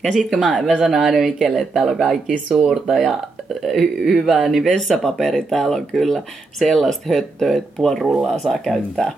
Ja sitten kun mä, mä sanon aina Mikelle, että täällä on kaikki suurta ja hy- hyvää, niin vessapaperi täällä on kyllä sellaista höttöä, että puoli rullaa saa käyttää mm.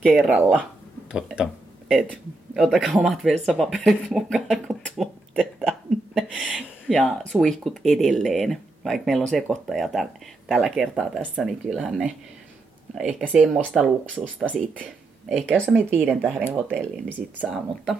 kerralla. Totta. Et otakaa omat vessapaperit mukaan, kun tuutte tänne. Ja suihkut edelleen. Vaikka meillä on sekoittaja täl, tällä kertaa tässä, niin kyllähän ne ehkä semmoista luksusta sit. Ehkä jos menet viiden tähden hotelliin, niin sit saa, mutta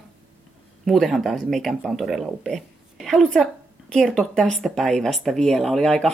muutenhan tämä se meikämpä on todella upea. Haluatko kertoa tästä päivästä vielä? Oli aika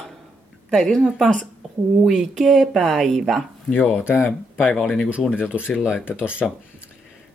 täytyy sanoa taas huikea päivä. Joo, tämä päivä oli niinku suunniteltu sillä, että tuossa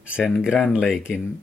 sen Grand Lakein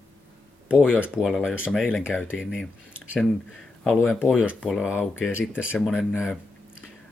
pohjoispuolella, jossa me eilen käytiin, niin sen alueen pohjoispuolella aukeaa sitten semmoinen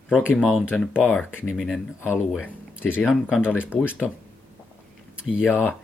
Rocky Mountain Park-niminen alue, siis ihan kansallispuisto. Ja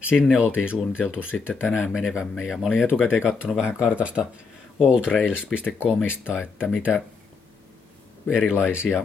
sinne oltiin suunniteltu sitten tänään menevämme. Ja mä olin etukäteen katsonut vähän kartasta alltrails.comista, että mitä erilaisia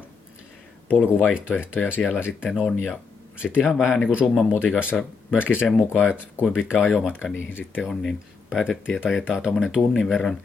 polkuvaihtoehtoja siellä sitten on. Ja sitten ihan vähän niin kuin summan mutikassa myöskin sen mukaan, että kuinka pitkä ajomatka niihin sitten on, niin päätettiin, että ajetaan tuommoinen tunnin verran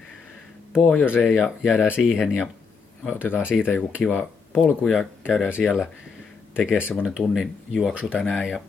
pohjoiseen ja jäädään siihen ja otetaan siitä joku kiva polku ja käydään siellä tekemään semmoinen tunnin juoksu tänään ja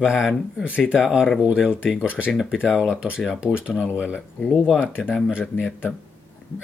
vähän sitä arvuuteltiin, koska sinne pitää olla tosiaan puiston alueelle luvat ja tämmöiset, niin että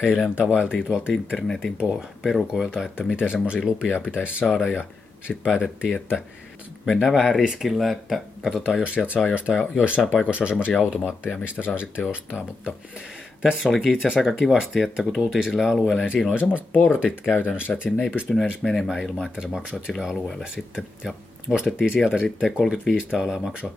eilen tavailtiin tuolta internetin perukoilta, että miten semmoisia lupia pitäisi saada ja sitten päätettiin, että mennään vähän riskillä, että katsotaan, jos sieltä saa jostain, joissain paikoissa on semmoisia automaatteja, mistä saa sitten ostaa, mutta tässä olikin itse asiassa aika kivasti, että kun tultiin sille alueelle, niin siinä oli semmoiset portit käytännössä, että sinne ei pystynyt edes menemään ilman, että sä maksoit sille alueelle sitten. Ja ostettiin sieltä sitten 35 taalaa maksoi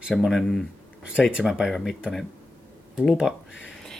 semmoinen seitsemän päivän mittainen lupa.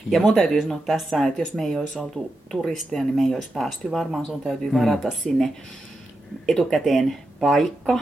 Ja mun täytyy sanoa tässä, että jos me ei olisi oltu turisteja, niin me ei olisi päästy. Varmaan sun täytyy varata mm. sinne etukäteen paikka,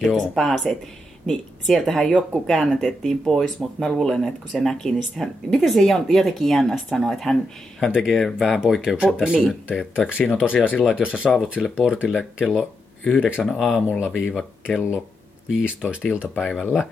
Joo. että sä pääset. Niin sieltähän joku käännätettiin pois, mutta mä luulen, että kun se näki, niin hän, miten se jotenkin jännästi sanoi, että hän... Hän tekee vähän poikkeuksia po- tässä niin. nyt. Että siinä on tosiaan sillä että jos sä saavut sille portille kello 9 aamulla viiva kello 15 iltapäivällä,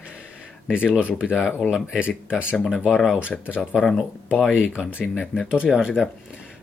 niin silloin sulla pitää olla esittää semmoinen varaus, että sä oot varannut paikan sinne. Että ne tosiaan sitä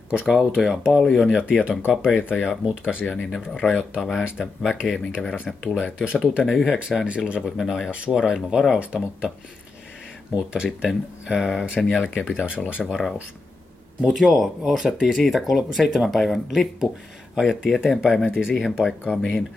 koska autoja on paljon ja tiet on kapeita ja mutkaisia, niin ne rajoittaa vähän sitä väkeä, minkä verran sinne tulee. Et jos sä tulet ennen yhdeksään, niin silloin sä voit mennä ajaa suoraan ilman varausta, mutta, mutta sitten ää, sen jälkeen pitäisi olla se varaus. Mutta joo, ostettiin siitä kol- seitsemän päivän lippu, ajettiin eteenpäin, mentiin siihen paikkaan, mihin,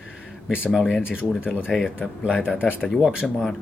missä mä olin ensin suunnitellut, että hei, että lähdetään tästä juoksemaan.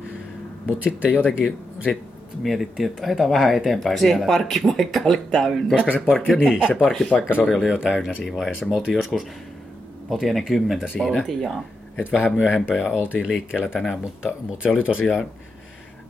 Mutta sitten jotenkin sit mietittiin, että ajetaan vähän eteenpäin se siellä. parkkipaikka oli täynnä. Koska se, parkki, niin, se parkkipaikkasori oli jo täynnä siinä vaiheessa. Me oltiin joskus, me oltiin ennen kymmentä siinä. Oltiin. Et vähän myöhempää oltiin liikkeellä tänään, mutta, mutta se oli tosiaan,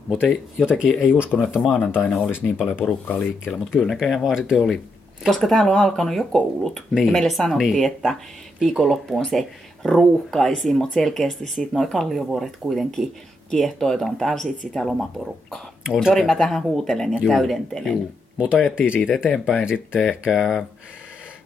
mutta ei, jotenkin ei uskonut, että maanantaina olisi niin paljon porukkaa liikkeellä, mutta kyllä näköjään vaan sitten oli. Koska täällä on alkanut jo koulut. Niin, ja meille sanottiin, niin. että viikonloppu on se ruuhkaisin, mutta selkeästi siitä noin kalliovuoret kuitenkin kiehtoita on täällä sit sitä lomaporukkaa. On Sori, sitä. mä tähän huutelen ja juu, täydentelen. Juu. Mutta ajettiin siitä eteenpäin sitten ehkä,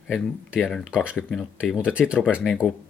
en tiedä nyt 20 minuuttia, mutta sitten rupesi niinku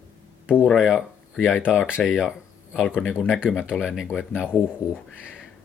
puuraja jäi taakse ja alkoi niinku näkymät olemaan, niinku, että nämä huhuu.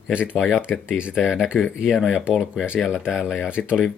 Ja sitten vaan jatkettiin sitä ja näkyi hienoja polkuja siellä täällä ja sitten oli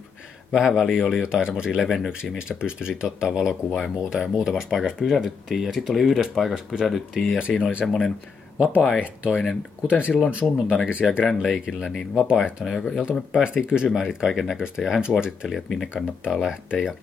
vähän väliä oli jotain semmoisia levennyksiä, missä pystyi ottaa valokuvaa ja muuta. Ja muutamassa paikassa pysähdyttiin ja sitten oli yhdessä paikassa pysähdyttiin ja siinä oli semmoinen vapaaehtoinen, kuten silloin sunnuntainakin siellä Grand Lakeillä, niin vapaaehtoinen, jolta me päästiin kysymään sitten kaiken näköistä ja hän suositteli, että minne kannattaa lähteä. Ja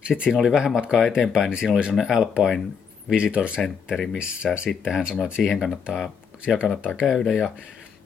sitten siinä oli vähän matkaa eteenpäin, niin siinä oli sellainen Alpine Visitor Center, missä sitten hän sanoi, että siihen kannattaa, siellä kannattaa käydä ja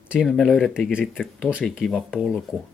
siinä me löydettiinkin sitten tosi kiva polku.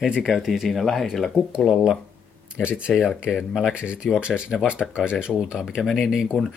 Ensin käytiin siinä läheisellä kukkulalla ja sitten sen jälkeen mä läksin sitten juokseen sinne vastakkaiseen suuntaan, mikä meni niin kuin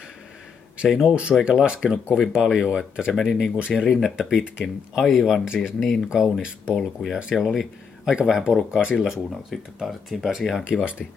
se ei noussut eikä laskenut kovin paljon, että se meni niin kuin siihen rinnettä pitkin. Aivan siis niin kaunis polku ja siellä oli aika vähän porukkaa sillä suunnalla sitten taas, että siinä pääsi ihan kivasti.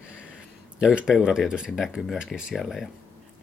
Ja yksi peura tietysti näkyy myöskin siellä. Ja,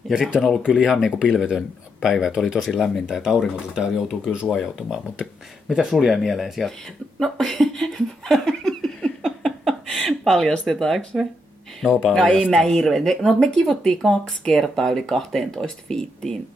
ja, sitten on ollut kyllä ihan niin kuin pilvetön päivä, että oli tosi lämmintä, että täällä joutuu kyllä suojautumaan. Mutta mitä sulla jäi mieleen sieltä? No, paljastetaanko me? No, no ei mä hirveän. No, me kivuttiin kaksi kertaa yli 12 fiittiin,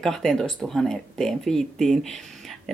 12 000 fiittiin.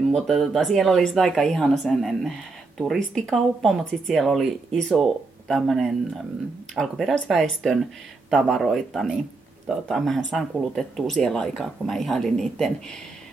Mutta tota, siellä oli aika ihana sellainen turistikauppa, mutta sitten siellä oli iso tämmöinen mm, alkuperäisväestön tavaroita, niin tota, mähän saan kulutettua siellä aikaa, kun mä ihailin niiden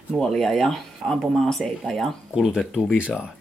nuolia ja ampuma-aseita. Ja... Kulutettua visaa?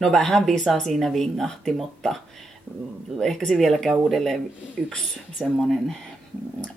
No vähän visaa siinä vingahti, mutta ehkä se vielä käy uudelleen yksi semmoinen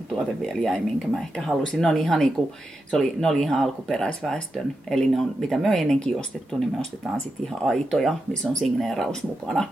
tuote vielä jäi, minkä mä ehkä halusin. Ne, on ihan niin kuin, se oli, ne oli ihan alkuperäisväestön, eli ne on, mitä me on ennenkin ostettu, niin me ostetaan sitten ihan aitoja, missä on signeeraus mukana.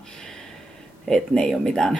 Että ne ei ole mitään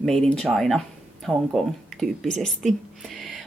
made in China. Hongkong tyyppisesti.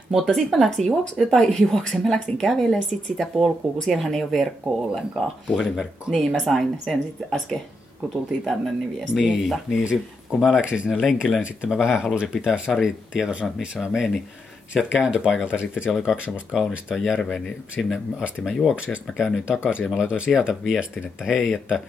Mutta sitten mä läksin juokse, tai juokse, mä läksin kävelemään sit sitä polkua, kun siellähän ei ole verkkoa ollenkaan. Puhelinverkko. Niin, mä sain sen sitten äsken, kun tultiin tänne, niin viesti, Niin, että... niin sit, kun mä läksin sinne lenkille, niin sitten mä vähän halusin pitää Sari tietoisena, että missä mä menen, niin sieltä kääntöpaikalta sitten siellä oli kaksi semmoista kaunista järveä, niin sinne asti mä juoksin ja sitten mä käännyin takaisin ja mä laitoin sieltä viestin, että hei, että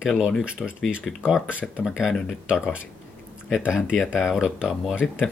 kello on 11.52, että mä käännyn nyt takaisin. Että hän tietää odottaa mua sitten.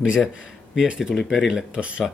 Niin se viesti tuli perille tuossa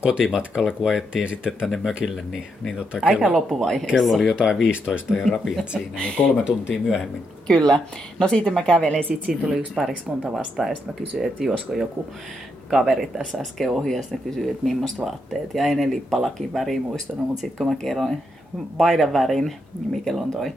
kotimatkalla, kun ajettiin sitten tänne mökille, niin, niin tota, Aika loppuvaiheessa. kello oli jotain 15 ja rapiat siinä, niin kolme tuntia myöhemmin. Kyllä. No siitä mä kävelin, sitten siinä tuli yksi pariskunta vastaan ja sitten mä kysyin, että josko joku kaveri tässä äsken ohi ja sitten kysyin, että millaista vaatteet. Ja en lippalakin väri muistanut, mutta sitten kun mä kerroin paidan värin, niin mikä on toi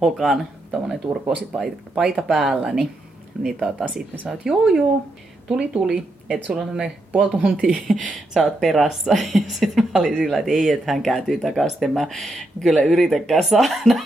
Hokan tuommoinen turkoosipaita päällä, niin, niin tota, sitten sanoin, että joo joo, tuli tuli, että sulla on ne puoli tuntia, sä oot perässä. Ja sitten mä olin sillä, että ei, että hän kääntyy takaisin, mä kyllä yritäkään saada.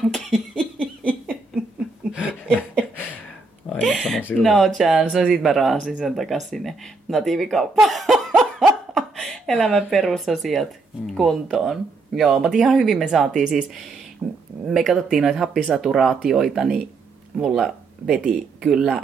Aina silloin. No chance. No sit mä raasin sen takaisin sinne natiivikauppaan. Elämän perusasiat mm. kuntoon. Joo, mutta ihan hyvin me saatiin siis, me katsottiin noita happisaturaatioita, niin mulla veti kyllä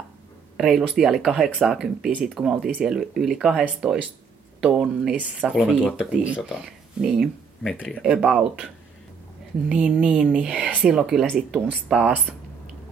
reilusti ali 80, sit kun me oltiin siellä yli 12 tonnissa. 3600 fiittiin. Niin, metriä. about. Niin, niin, niin silloin kyllä sitten tunsi taas.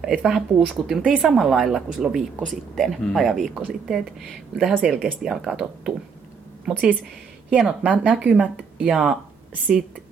Et vähän puuskutti, mutta ei samalla lailla kuin silloin viikko sitten, hmm. ajan viikko sitten. Et kyllä tähän selkeästi alkaa tottua. Mutta siis hienot mä- näkymät ja sitten,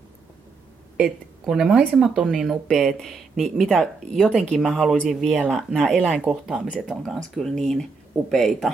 että kun ne maisemat on niin upeat, niin mitä jotenkin mä haluaisin vielä, nämä eläinkohtaamiset on kanssa kyllä niin upeita,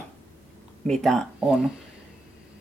mitä on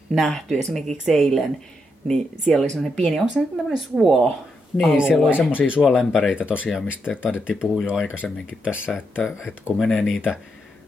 nähty. Esimerkiksi eilen, niin siellä oli sellainen pieni, on se tämmöinen suo, Niin, alue. siellä oli semmoisia suolämpäreitä tosiaan, mistä taidettiin puhua jo aikaisemminkin tässä, että, että kun menee niitä,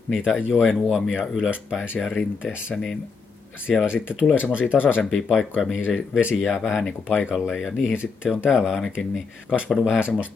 niitä joen uomia ylöspäin siellä rinteessä, niin siellä sitten tulee semmoisia tasaisempia paikkoja, mihin se vesi jää vähän niin kuin paikalle, ja niihin sitten on täällä ainakin niin kasvanut vähän semmoista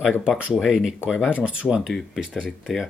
aika paksua heinikkoa ja vähän semmoista suon tyyppistä sitten, ja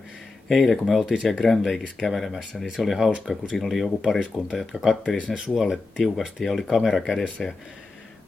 eilen kun me oltiin siellä Grand Lakeissa kävelemässä, niin se oli hauska, kun siinä oli joku pariskunta, jotka katteli sinne suolle tiukasti ja oli kamera kädessä ja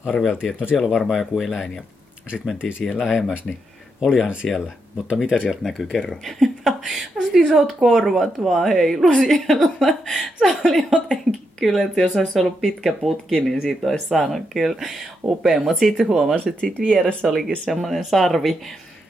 arveltiin, että no siellä on varmaan joku eläin ja sitten mentiin siihen lähemmäs, niin olihan siellä, mutta mitä sieltä näkyy, kerro. Musta isot korvat vaan heilu siellä. Se oli jotenkin kyllä, että jos olisi ollut pitkä putki, niin siitä olisi saanut kyllä upea. Mutta sitten huomasin, että siitä vieressä olikin semmoinen sarvi,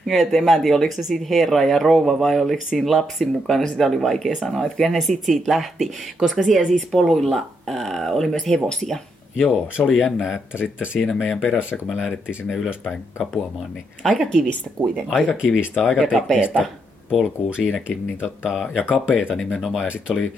että en mä tiedä, oliko se siitä herra ja rouva vai oliko siinä lapsi mukana, sitä oli vaikea sanoa. Että kyllä ne sitten siitä lähti, koska siellä siis poluilla ää, oli myös hevosia. Joo, se oli jännä, että sitten siinä meidän perässä, kun me lähdettiin sinne ylöspäin kapuamaan, niin Aika kivistä kuitenkin. aika kivistä, aika Ja teknistä kapeeta. polkua siinäkin, niin tota, ja kapeeta nimenomaan, ja sitten oli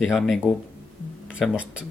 ihan niin kuin semmoista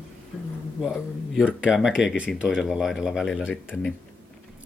jyrkkää mäkeäkin siinä toisella laidalla välillä sitten, niin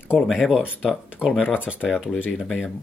kolme hevosta, kolme ratsastajaa tuli siinä meidän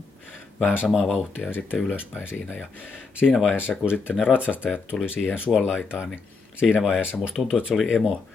vähän samaa vauhtia ja sitten ylöspäin siinä. Ja siinä vaiheessa, kun sitten ne ratsastajat tuli siihen suolaitaan, niin siinä vaiheessa musta tuntui, että se oli emo,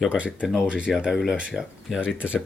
joka sitten nousi sieltä ylös ja, ja sitten se,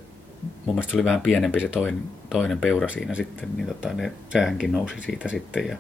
mun mielestä se oli vähän pienempi se toinen, toinen peura siinä sitten, niin tota, ne, sehän nousi siitä sitten ja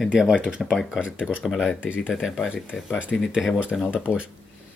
en tiedä vaihtoiko ne paikkaa sitten, koska me lähdettiin siitä eteenpäin sitten, että päästiin niiden hevosten alta pois.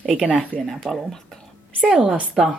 eikä nähty enää paluumatkalla. Sellaista.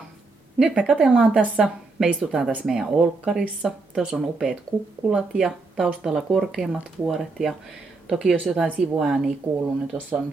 Nyt me katellaan tässä, me istutaan tässä meidän olkkarissa. Tuossa on upeat kukkulat ja taustalla korkeammat vuoret. Ja toki jos jotain sivuääniä kuuluu, niin tuossa on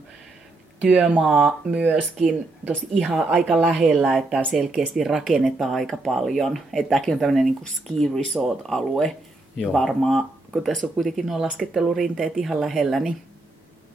työmaa myöskin tuossa ihan aika lähellä, että selkeästi rakennetaan aika paljon. Että tämäkin on tämmöinen niin ski resort-alue Joo. varmaan, kun tässä on kuitenkin nuo laskettelurinteet ihan lähellä, niin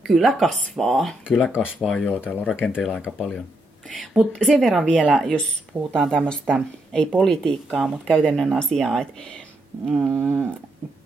kyllä kasvaa. Kyllä kasvaa joo, täällä on rakenteilla aika paljon. Mutta sen verran vielä, jos puhutaan tämmöistä, ei politiikkaa, mutta käytännön asiaa, että mm,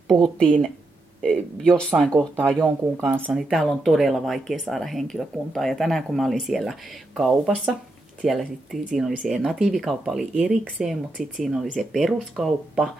puhuttiin eh, jossain kohtaa jonkun kanssa, niin täällä on todella vaikea saada henkilökuntaa. Ja tänään kun mä olin siellä kaupassa, siellä sitten, siinä oli se natiivikauppa oli erikseen, mutta sitten siinä oli se peruskauppa,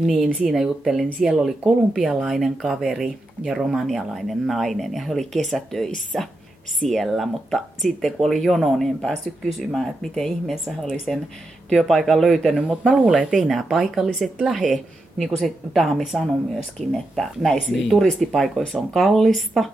niin siinä juttelin, niin siellä oli kolumbialainen kaveri ja romanialainen nainen, ja he oli kesätöissä siellä, mutta sitten kun oli jono, niin en päässyt kysymään, että miten ihmeessä he oli sen työpaikan löytänyt, mutta mä luulen, että ei nämä paikalliset lähe, niin kuin se daami sanoi myöskin, että näissä niin. turistipaikoissa on kallista,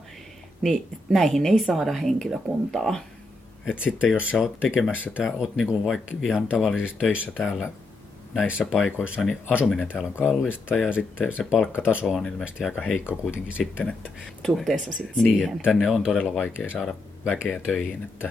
niin näihin ei saada henkilökuntaa. Et sitten jos sä oot tekemässä, tää, oot niinku vaikka ihan tavallisissa töissä täällä näissä paikoissa, niin asuminen täällä on kallista ja sitten se palkkataso on ilmeisesti aika heikko kuitenkin sitten. Että, Suhteessa sitten niin, siihen. että tänne on todella vaikea saada väkeä töihin. Että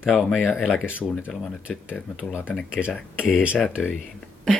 tämä on meidän eläkesuunnitelma nyt sitten, että me tullaan tänne kesä, kesätöihin.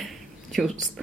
Just.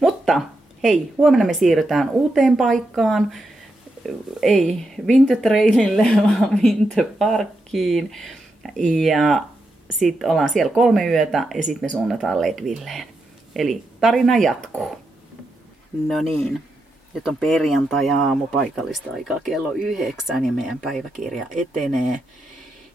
Mutta hei, huomenna me siirrytään uuteen paikkaan. Ei Wintertrailille, vaan Winterparkkiin. Ja sitten ollaan siellä kolme yötä ja sitten me suunnataan Ledvilleen. Eli tarina jatkuu. No niin, nyt on perjantai-aamu paikallista aikaa kello yhdeksän ja meidän päiväkirja etenee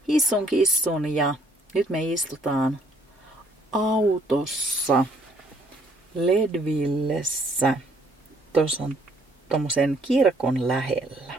hissun kissun ja nyt me istutaan autossa Ledvillessä. Tuossa on tuommoisen kirkon lähellä.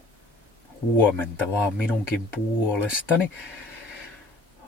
Huomenta vaan minunkin puolestani.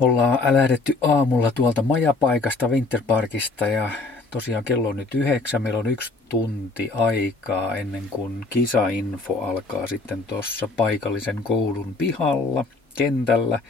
Ollaan lähdetty aamulla tuolta majapaikasta Winterparkista ja tosiaan kello on nyt yhdeksän. Meillä on yksi tunti aikaa ennen kuin kisainfo alkaa sitten tuossa paikallisen koulun pihalla, kentällä.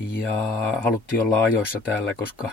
Ja haluttiin olla ajoissa täällä, koska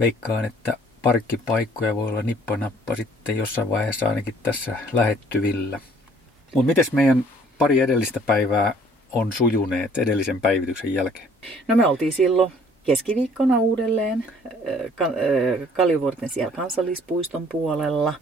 veikkaan, että parkkipaikkoja voi olla nippanappa sitten jossain vaiheessa ainakin tässä lähettyvillä. Mutta miten meidän pari edellistä päivää on sujuneet edellisen päivityksen jälkeen? No me oltiin silloin keskiviikkona uudelleen Kaljuvuorten siellä kansallispuiston puolella.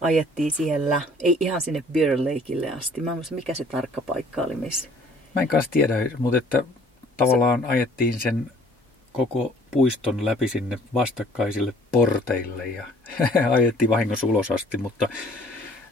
Ajettiin siellä, ei ihan sinne Beer Lakeille asti. Mä en muista, mikä se tarkka paikka oli, missä. Mä en kanssa tiedä, mutta että tavallaan ajettiin sen koko puiston läpi sinne vastakkaisille porteille ja ajettiin vahingossa ulos asti, mutta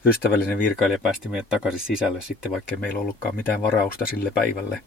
ystävällinen virkailija päästi meidät takaisin sisälle sitten, vaikka meillä ollutkaan mitään varausta sille päivälle.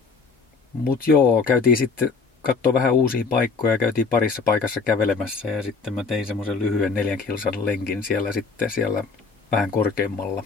Mutta joo, käytiin sitten katsoa vähän uusia paikkoja, käytiin parissa paikassa kävelemässä ja sitten mä tein semmoisen lyhyen neljän kilsan lenkin siellä sitten siellä vähän korkeammalla.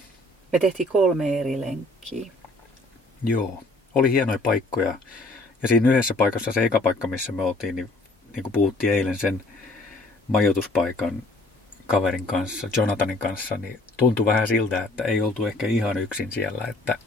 Me tehtiin kolme eri lenkkiä. Joo, oli hienoja paikkoja. Ja siinä yhdessä paikassa, se eka paikka, missä me oltiin, niin, niin kuin puhuttiin eilen sen majoituspaikan kaverin kanssa, Jonathanin kanssa, niin tuntui vähän siltä, että ei oltu ehkä ihan yksin siellä, että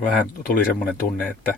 vähän tuli semmoinen tunne, että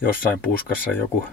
jossain puskassa joku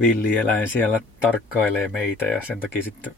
villieläin siellä tarkkailee meitä ja sen takia sitten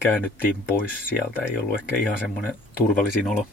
käännyttiin pois sieltä. Ei ollut ehkä ihan semmoinen turvallisin olo.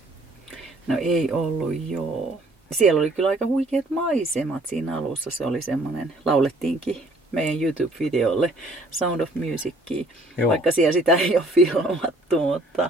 No ei ollut, joo. Siellä oli kyllä aika huikeat maisemat siinä alussa. Se oli semmoinen, laulettiinkin meidän YouTube-videolle Sound of Musicia, Joo. vaikka siellä sitä ei ole filmattu, mutta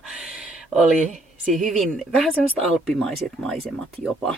oli siinä hyvin, vähän semmoista alppimaiset maisemat jopa.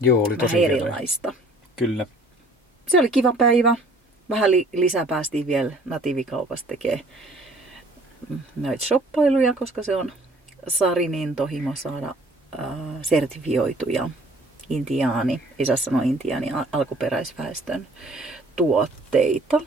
Joo, oli tosi vähän erilaista. Kyllä. Se oli kiva päivä. Vähän li- lisää päästiin vielä natiivikaupasta tekemään näitä shoppailuja, koska se on Sarin intohimo saada äh, sertifioituja intiaani, ei saa sanoa intiaani, alkuperäisväestön tuotteita.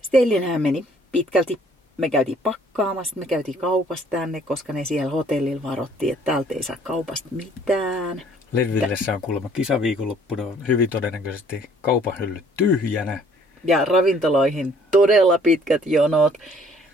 Sitten eilenhän meni pitkälti, me käytiin pakkaamassa, me käytiin kaupasta tänne, koska ne siellä hotellilla varoittiin, että täältä ei saa kaupasta mitään. Ledvillessä on kuulemma kisaviikonloppuna on hyvin todennäköisesti kaupan hyllyt tyhjänä. Ja ravintoloihin todella pitkät jonot,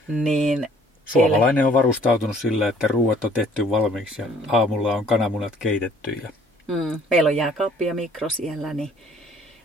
niin Suomalainen on varustautunut sillä, että ruuat on tehty valmiiksi ja aamulla on kananmunat keitetty. Ja Mm, meillä on jääkaappi ja mikro siellä, niin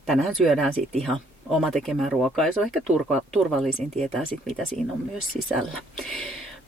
tänään syödään sitten ihan oma tekemää ruokaa. Ja se on ehkä turva, turvallisin tietää sitten, mitä siinä on myös sisällä.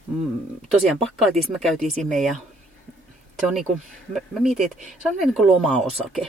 Mm, tosiaan pakkailtiin, me käytiin siinä meidän, se on niinku, mä, mä mietin, että se on niin kuin lomaosake.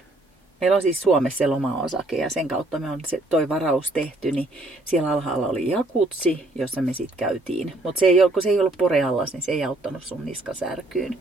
Meillä on siis Suomessa se lomaosake ja sen kautta me on se, toi varaus tehty, niin siellä alhaalla oli jakutsi, jossa me sitten käytiin. Mutta se ei, se ei ollut poreallas, niin se ei auttanut sun niskasärkyyn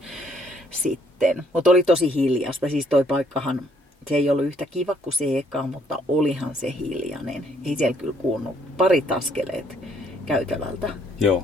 sitten. Mutta oli tosi hiljasta. Siis toi paikkahan, se ei ollut yhtä kiva kuin se eka, mutta olihan se hiljainen. Ei siellä kyllä kuulunut parit askeleet käytävältä. joo,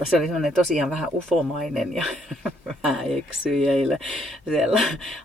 Mutta se oli semmoinen tosiaan vähän ufomainen ja vähän eksyjäille siellä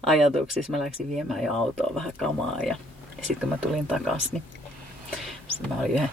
ajatuksissa. Mä läksin viemään jo autoa vähän kamaa ja, ja sitten kun mä tulin takaisin, niin mä olin yhden,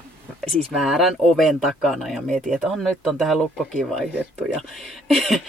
siis väärän oven takana ja mietin, että on nyt on tähän lukkokin vaihdettu ja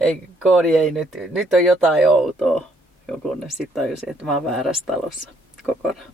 ei, koodi ei nyt, nyt on jotain outoa. Joku sitten tajusi, että mä oon väärässä talossa kokonaan.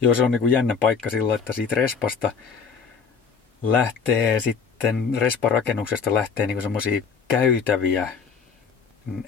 Joo, se on niin kuin jännä paikka sillä, että siitä respasta lähtee sitten, resparakennuksesta lähtee niin semmoisia käytäviä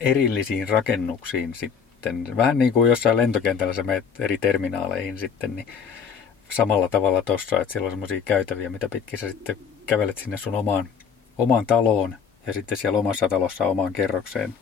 erillisiin rakennuksiin sitten. Vähän niin kuin jossain lentokentällä sä menet eri terminaaleihin sitten, niin samalla tavalla tuossa, että siellä on semmoisia käytäviä, mitä pitkin sä sitten kävelet sinne sun omaan, omaan taloon ja sitten siellä omassa talossa omaan kerrokseen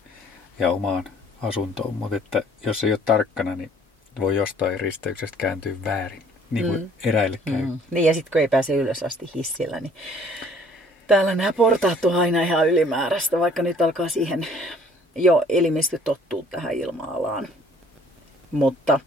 ja omaan asuntoon. Mutta että jos ei ole tarkkana, niin voi jostain risteyksestä kääntyä väärin, niin kuin mm. eräille käy. Mm. Niin ja sitten kun ei pääse ylös asti hissillä, niin täällä nämä portaat on aina ihan ylimääräistä, vaikka nyt alkaa siihen jo elimistö tottuu tähän ilma-alaan. Mutta,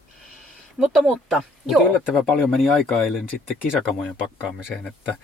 mutta, mutta, mutta yllättävän paljon meni aikaa eilen sitten kisakamojen pakkaamiseen, että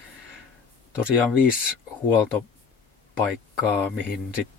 tosiaan viisi huoltopaikkaa, mihin sitten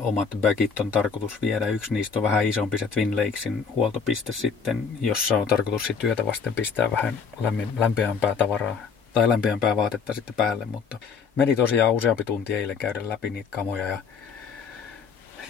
omat bagit on tarkoitus viedä. Yksi niistä on vähän isompi se Twin Lakesin huoltopiste sitten, jossa on tarkoitus sitten työtä vasten pistää vähän lämpimämpää tavaraa tai lämpimämpää vaatetta sitten päälle, mutta meni tosiaan useampi tunti eilen käydä läpi niitä kamoja ja,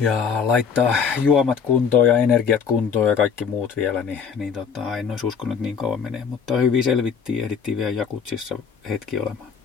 ja laittaa juomat kuntoon ja energiat kuntoon ja kaikki muut vielä, niin, niin tota, en olisi uskonut, niin kauan menee, mutta hyvin selvittiin, ehdittiin vielä jakutsissa hetki olemaan.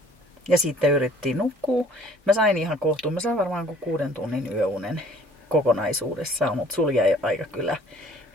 Ja sitten yritettiin nukkua. Mä sain ihan kohtuun, mä sain varmaan kuin kuuden tunnin yöunen kokonaisuudessaan, mutta sul jäi aika kyllä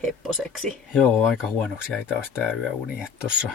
hepposeksi. Joo, aika huonoksi jäi taas tämä yöuni, että tuossa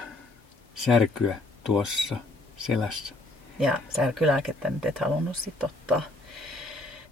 särkyä tuossa selässä. Ja särkylääkettä nyt et halunnut sitten ottaa.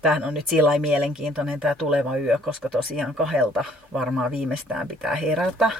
Tämähän on nyt sillä mielenkiintoinen tämä tuleva yö, koska tosiaan kahdelta varmaan viimeistään pitää herätä.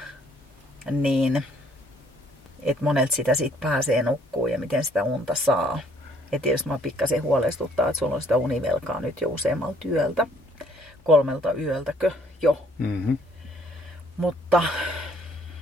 Niin, että monelta sitä sitten pääsee nukkuu ja miten sitä unta saa. Ja tietysti mä pikkasen huolestuttaa, että sulla on sitä univelkaa nyt jo useammalta työltä. Kolmelta yöltäkö jo. Mm-hmm. Mutta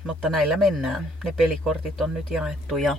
mutta näillä mennään. Ne pelikortit on nyt jaettu ja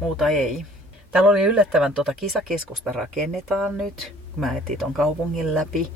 muuta ei. Täällä oli yllättävän tuota kisakeskusta rakennetaan nyt, kun mä etin ton kaupungin läpi.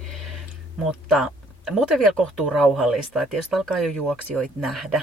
Mutta muuten vielä kohtuu rauhallista, että jos alkaa jo juoksijoit nähdä.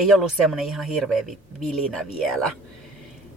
Ei ollut semmoinen ihan hirveä vilinä vielä.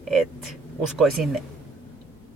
Et uskoisin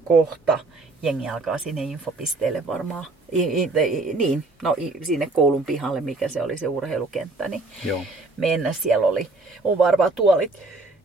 kohta jengi alkaa sinne infopisteelle varmaan, I, i, i, niin, no i, sinne koulun pihalle, mikä se oli se urheilukenttä, niin Joo. mennä. Siellä oli, on varmaan tuolit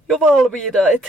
jo valmiina, että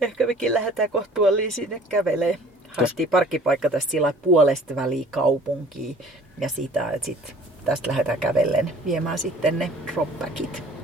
ehkä mekin lähdetään kohtuulliin sinne kävelee. Haettiin parkkipaikka tästä sillä puolesta väliin kaupunkiin ja sitä, että sit tästä lähdetään kävellen viemään sitten ne dropbackit.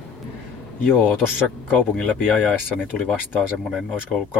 Joo, tuossa kaupungin läpi ajaessa niin tuli vastaan semmoinen, olisiko ollut 20-25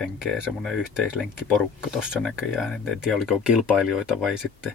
henkeä, semmoinen yhteislenkkiporukka tuossa näköjään. En, tiedä, oliko kilpailijoita vai sitten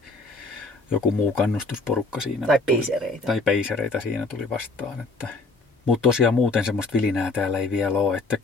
joku muu kannustusporukka siinä. Tai peisereitä. Tai peisereitä siinä tuli vastaan. Että. Mutta tosiaan muuten semmoista vilinää täällä ei vielä ole. Että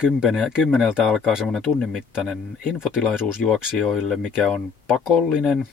kymmeneltä alkaa semmoinen tunnin mittainen infotilaisuus juoksijoille, mikä on pakollinen.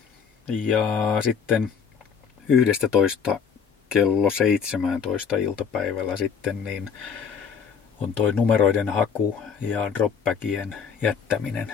Ja sitten 11 kello 17 iltapäivällä sitten niin on toi numeroiden haku ja dropbackien jättäminen,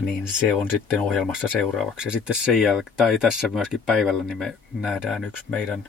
niin se on sitten ohjelmassa seuraavaksi. Ja sitten sen jälkeen, tai tässä myöskin päivällä, niin me nähdään yksi meidän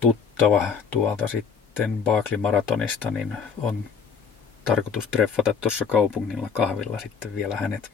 tuttava tuolta sitten Barkley Maratonista, niin on tarkoitus treffata tuossa kaupungilla kahvilla sitten vielä hänet.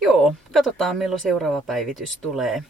Joo, katsotaan milloin seuraava päivitys tulee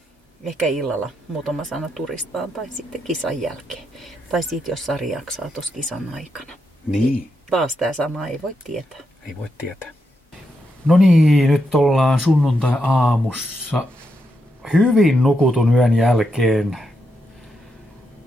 ehkä illalla muutama sana turistaan tai sitten kisan jälkeen. Tai sitten jos Sari jaksaa tuossa kisan aikana. Niin. Taas tämä sama ei voi tietää. Ei voi tietää. No niin, nyt ollaan sunnuntai-aamussa hyvin nukutun yön jälkeen.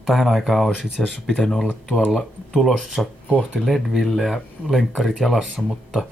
Tähän aikaan olisi itse asiassa pitänyt olla tuolla tulossa kohti Ledville ja lenkkarit jalassa, mutta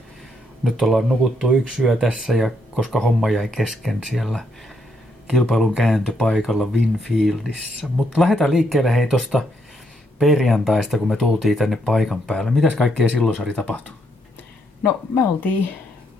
nyt ollaan nukuttu yksi yö tässä ja koska homma jäi kesken siellä – kilpailun kääntöpaikalla Winfieldissa. Mutta lähdetään liikkeelle hei tuosta perjantaista, kun me tultiin tänne paikan päälle. Mitäs kaikkea silloin Sari tapahtui? No me oltiin,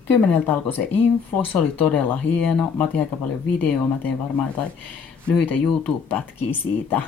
kymmeneltä alkoi se info, se oli todella hieno. Mä tein aika paljon videoa, mä tein varmaan jotain lyhyitä YouTube-pätkiä siitä.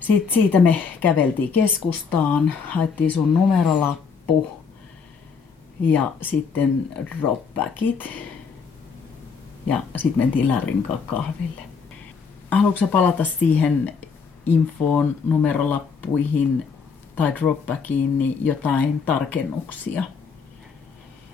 Sitten siitä me käveltiin keskustaan, haettiin sun numerolappu ja sitten dropbackit ja sitten mentiin Lärin kahville. Haluatko palata siihen infoon, numerolappuihin tai dropbackiin niin jotain tarkennuksia?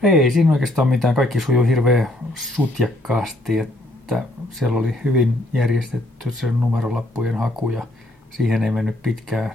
Ei siinä oikeastaan mitään. Kaikki sujuu hirveän sutjakkaasti, että siellä oli hyvin järjestetty se numerolappujen haku ja siihen ei mennyt pitkään.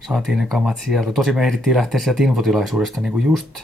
Saatiin ne kamat sieltä. Tosi me ehdittiin lähteä sieltä infotilaisuudesta niin kuin just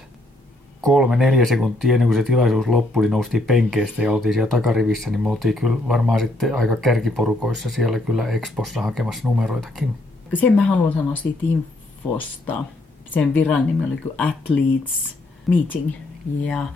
kolme, neljä sekuntia ennen kuin se tilaisuus loppui, niin noustiin penkeistä ja oltiin siellä takarivissä, niin me oltiin kyllä varmaan sitten aika kärkiporukoissa siellä kyllä Expossa hakemassa numeroitakin. Sen mä haluan sanoa siitä infosta. Sen viran nimi oli kuin Athletes Meeting. Ja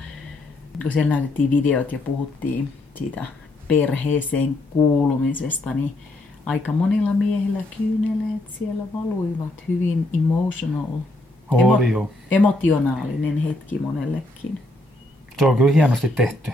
kun siellä näytettiin videot ja puhuttiin siitä perheeseen kuulumisesta, niin aika monilla miehillä kyyneleet siellä valuivat hyvin emotional, Oli jo. emotionaalinen hetki monellekin. Se on kyllä hienosti tehty.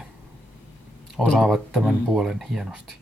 Osaavat tämän mm. puolen hienosti.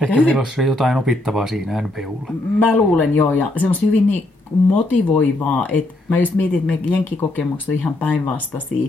Ehkä hyvin- meillä olisi jotain opittavaa siinä NPUlle. Mä luulen joo, ja semmoista hyvin niin motivoivaa, että mä just mietin, että meidän jenkkikokemukset on ihan päinvastaisia.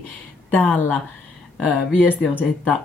Täällä äh, viesti on se, että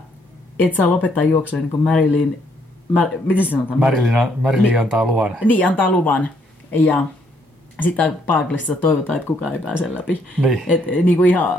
et saa lopettaa juoksua niin kuin Marilyn, Mar, miten se sanotaan? Marilyn, Marilyn antaa luvan. Niin, antaa luvan. Ja sitä Paaglissa toivotaan, että kukaan ei pääse läpi. Niin. Et, niin kuin ihan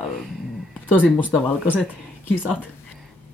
tosi mustavalkoiset kisat.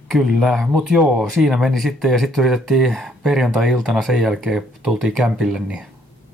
Kyllä, mutta joo, siinä meni sitten ja sitten yritettiin perjantai-iltana sen jälkeen, tultiin kämpille, niin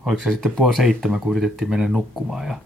oliko se sitten puoli seitsemän, kun yritettiin mennä nukkumaan ja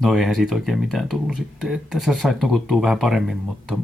no eihän siitä oikein mitään tullut sitten, että sä sait nukuttua vähän paremmin, mutta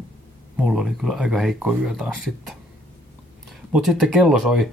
mulla oli kyllä aika heikko yö taas sitten. Mutta sitten kello soi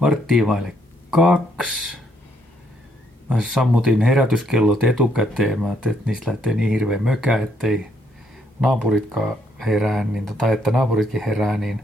varttiin vaille kaksi. Mä sammutin herätyskellot etukäteen. Mä ajattelin, että niistä lähtee niin hirveä mökä, ettei naapuritkaan herää, niin, tai että naapuritkin herää, niin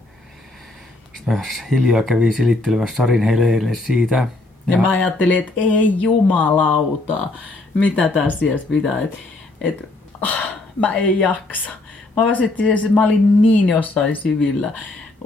sitten mä hiljaa kävin silittelemässä Sarin heleille siitä. Ja, ja mä ajattelin, että ei jumalauta, mitä tässä edes pitää. Et, et, ah, mä en jaksa. Mä että mä olin niin jossain syvillä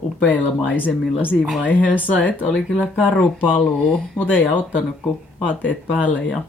upeilla maisemilla siinä vaiheessa, että oli kyllä karu paluu, mutta ei auttanut kuin vaatteet päälle ja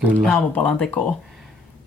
Kyllä. aamupalan tekoon.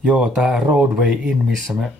Joo, tämä Roadway Inn, missä me,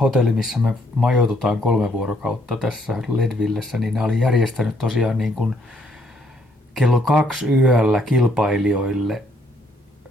hotelli, missä me majoitutaan kolme vuorokautta tässä Ledvillessä, niin ne oli järjestänyt tosiaan niin kuin kello kaksi yöllä kilpailijoille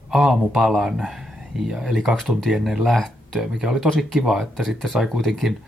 aamupalan, ja, eli kaksi tuntia ennen lähtöä, mikä oli tosi kiva, että sitten sai kuitenkin,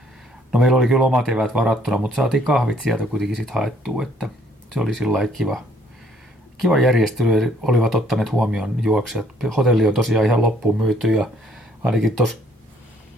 no meillä oli kyllä omat eväät varattuna, mutta saatiin kahvit sieltä kuitenkin sitten haettua, että se oli sillä kiva, kiva järjestely, olivat ottaneet huomioon juoksijat. Hotelli on tosiaan ihan loppuun myyty ja ainakin tuossa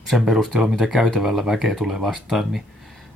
sen perusteella, mitä käytävällä väkeä tulee vastaan, niin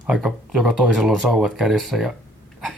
aika joka toisella on sauvat kädessä ja,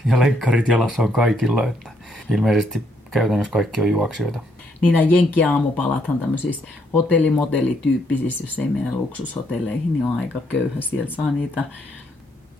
ja lenkkarit jalassa on kaikilla, että ilmeisesti käytännössä kaikki on juoksijoita. Niin nämä jenkkiaamupalathan tämmöisissä hotellimodellityyppisissä, jos ei mennä luksushotelleihin, niin on aika köyhä. Sieltä saa niitä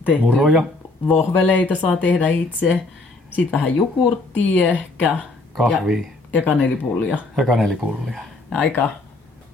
tehtyä. Muroja. Vohveleita saa tehdä itse. Sitten vähän jukurttia ehkä. Kahvia. Ja, ja kanelipullia. Ja kanelipullia. Aika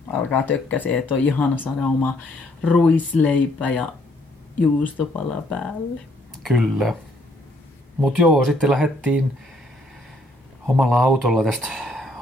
alkaa tökkäsee, että on ihana saada oma ruisleipä ja juustopala päälle. Kyllä. Mutta joo, sitten lähdettiin omalla autolla tästä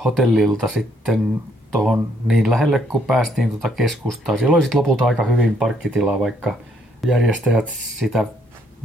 hotellilta sitten tuohon niin lähelle, kun päästiin tuota keskustaa. Siellä oli sitten lopulta aika hyvin parkkitilaa, vaikka järjestäjät sitä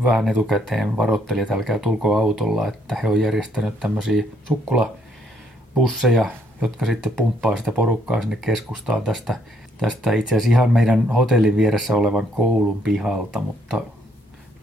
vähän etukäteen varoitteli, että älkää tulko autolla, että he on järjestänyt tämmöisiä sukkulabusseja, jotka sitten pumppaa sitä porukkaa sinne keskustaan tästä, tästä itse asiassa ihan meidän hotellin vieressä olevan koulun pihalta, mutta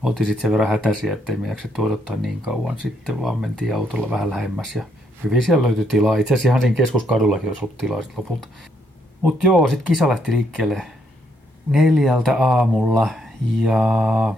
oltiin sitten sen verran hätäisiä, ettei me jaksettu odottaa niin kauan sitten, vaan mentiin autolla vähän lähemmäs ja hyvin siellä löytyi tilaa. Itse asiassa ihan siinä keskuskadullakin olisi ollut tilaa sit lopulta. Mutta joo, sitten kisa lähti liikkeelle neljältä aamulla ja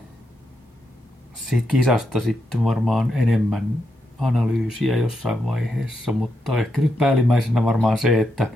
siitä kisasta sitten varmaan enemmän analyysiä jossain vaiheessa, mutta ehkä nyt päällimmäisenä varmaan se, että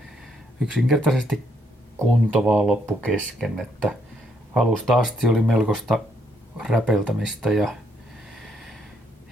yksinkertaisesti kunto vaan loppu kesken, että alusta asti oli melkoista räpeltämistä ja,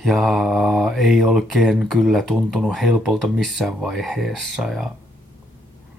ja ei oikein kyllä tuntunut helpolta missään vaiheessa ja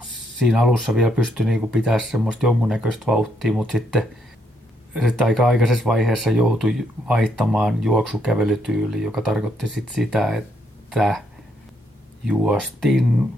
siinä alussa vielä pystyi niin pitää semmoista jonkunnäköistä vauhtia, mutta sitten, sitten aika aikaisessa vaiheessa joutui vaihtamaan juoksukävelytyyli, joka tarkoitti sitten sitä, että juostiin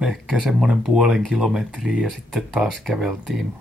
ehkä semmoinen puolen kilometriä ja sitten taas käveltiin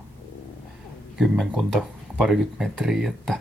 kymmenkunta, parikymmentä metriä, että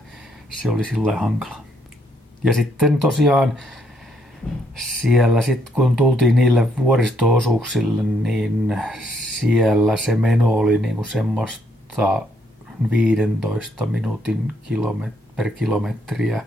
se oli sillä hankala. Ja sitten tosiaan siellä sitten kun tultiin niille vuoristoosuuksille, niin siellä se meno oli niinku semmoista 15 minuutin kilomet- per kilometriä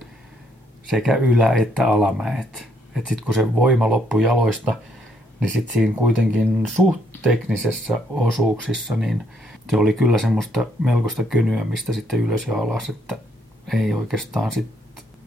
sekä ylä- että alamäet. Et sitten kun se voima loppui jaloista, niin sitten siinä kuitenkin suht teknisessä osuuksissa, niin se oli kyllä semmoista melkoista könyämistä sitten ylös ja alas, että ei oikeastaan sitten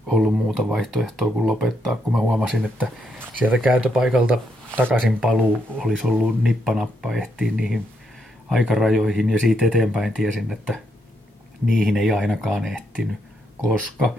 ollut muuta vaihtoehtoa kuin lopettaa, kun mä huomasin, että sieltä käytöpaikalta takaisin paluu olisi ollut nippanappa ehtiin niihin aikarajoihin ja siitä eteenpäin tiesin, että niihin ei ainakaan ehtinyt, koska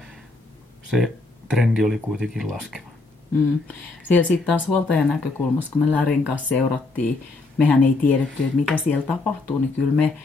se trendi oli kuitenkin laskeva. Mm. Siellä sitten taas huoltajan näkökulmasta, kun me Lärin kanssa seurattiin, mehän ei tiedetty, että mitä siellä tapahtuu, niin kyllä me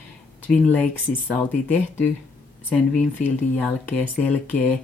Twin Lakesissa oltiin tehty sen Winfieldin jälkeen selkeä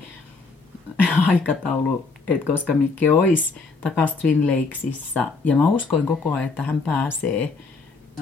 aikataulu, että koska Mikke olisi takaisin Twin Lakesissa, ja mä uskoin koko ajan, että hän pääsee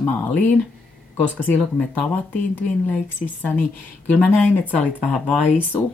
maaliin, koska silloin kun me tavattiin Twin Lakesissa, niin kyllä mä näin, että sä olit vähän vaisu,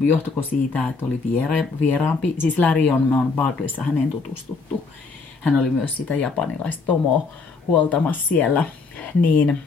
johtuko siitä, että oli viera, vieraampi, siis Larry on, me on Barclayssa hänen tutustuttu. Hän oli myös sitä japanilaista Tomo huoltamassa siellä, niin,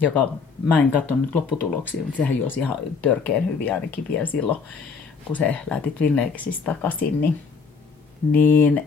joka mä en katsonut lopputuloksia, mutta sehän juosi ihan törkeän hyvin ainakin vielä silloin, kun se lähti Twin Lakesista takaisin, niin, niin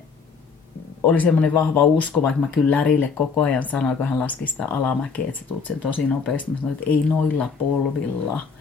oli semmoinen vahva usko, vaikka mä kyllä Lärille koko ajan sanoin, kun hän laski sitä alamäkeä, että sä tuut sen tosi nopeasti. Mä sanoin, että ei noilla polvilla –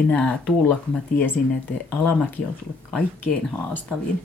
enää tulla, kun mä tiesin, että alamäki on sulle kaikkein haastavin.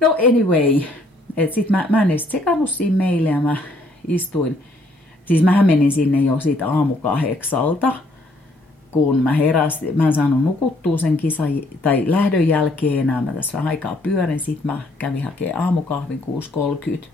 No anyway, että sit mä, mä en edes sekannut siinä meille ja mä istuin, siis mähän menin sinne jo siitä aamukahdeksalta, kun mä heräsin, mä en saanut nukuttua sen kisa, tai lähdön jälkeen enää, mä tässä vähän aikaa pyörin, sit mä kävin hakemaan aamukahvin 6.30,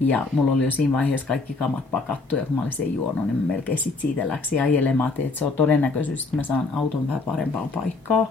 ja mulla oli jo siinä vaiheessa kaikki kamat pakattu, ja kun mä olin sen juonut, niin mä melkein sit siitä läksi ajelemaan, että se on todennäköisyys, että mä saan auton vähän parempaan paikkaan.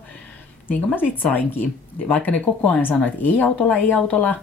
Niin kuin mä sit sainkin. Vaikka ne koko ajan sanoivat, että ei autolla, ei autolla.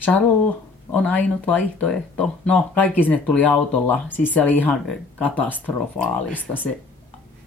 Charles on ainut vaihtoehto. No, kaikki sinne tuli autolla. Siis se oli ihan katastrofaalista. Se,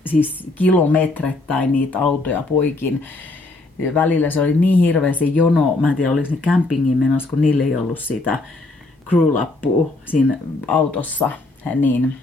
siis kilometrettäin niitä autoja poikin. Ja välillä se oli niin hirveä se jono. Mä en tiedä, oliko ne campingin menossa, kun niille ei ollut sitä crew-lappua siinä autossa, niin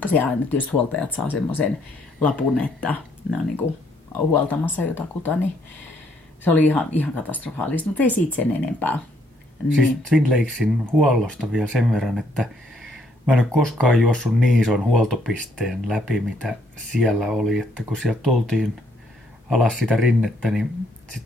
kun se aina tietysti huoltajat saa semmoisen lapun, että ne on niin kuin huoltamassa jotakuta, niin se oli ihan, ihan katastrofaalista, mutta ei siitä sen enempää. Siis niin. Siis Twin Lakesin huollosta vielä sen verran, että mä en ole koskaan juossut niin ison huoltopisteen läpi, mitä siellä oli, että kun sieltä tultiin alas sitä rinnettä, niin sit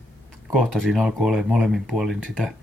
kohta siinä alkoi olla molemmin puolin sitä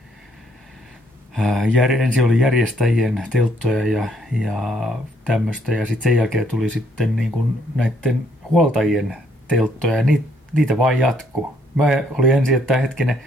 jär, ensin oli järjestäjien telttoja ja, ja tämmöistä, ja sitten sen jälkeen tuli sitten niin kuin näiden huoltajien telttoja, ja niitä, niitä vaan jatku. Mä olin ensin, että hetkinen,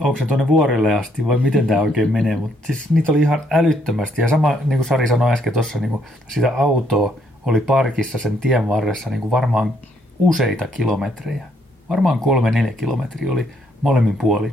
onko se tuonne vuorelle asti vai miten tämä oikein menee, mutta siis niitä oli ihan älyttömästi. Ja sama, niin kuin Sari sanoi äsken tuossa, niin sitä autoa oli parkissa sen tien varressa niin kuin varmaan useita kilometrejä. Varmaan kolme, neljä kilometriä oli molemmin puolin.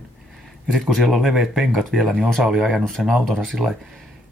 Ja sitten kun siellä on leveät penkat vielä, niin osa oli ajanut sen autonsa sillä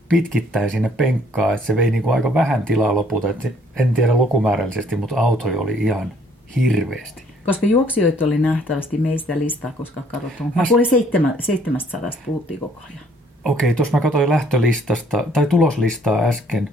pitkittäin sinne penkkaa, että se vei niin kuin aika vähän tilaa lopulta. Että en tiedä lukumäärällisesti, mutta autoja oli ihan hirveästi. Koska juoksijoita oli nähtävästi meistä listaa, koska katsotaan. Mä seitsemän, 700 puhuttiin koko ajan. Okei, tuossa mä katsoin lähtölistasta, tai tuloslistaa äsken,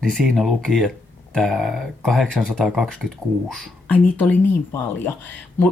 niin siinä luki, että 826. Ai niitä oli niin paljon.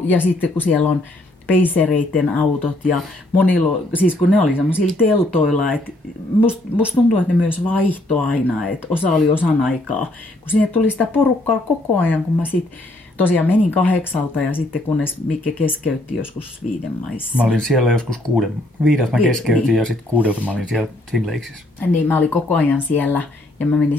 Ja sitten kun siellä on peisereiden autot ja monilla, siis kun ne oli semmoisilla teltoilla, että musta must tuntuu, että ne myös vaihto aina, että osa oli osan aikaa, kun sinne tuli sitä porukkaa koko ajan, kun mä sitten tosiaan menin kahdeksalta ja sitten kunnes Mikke keskeytti joskus viiden maissa. Mä olin siellä joskus kuuden, viideltä mä keskeytin niin. ja sitten kuudelta mä olin siellä Twin Lakesissa. Niin, mä olin koko ajan siellä ja mä menin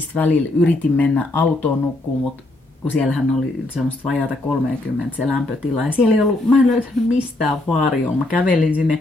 sitten välillä, yritin mennä autoon nukkuun, mutta kun siellähän oli semmoista vajata 30 se lämpötila. Ja siellä ei ollut, mä en löytänyt mistään vaarioa. Mä kävelin sinne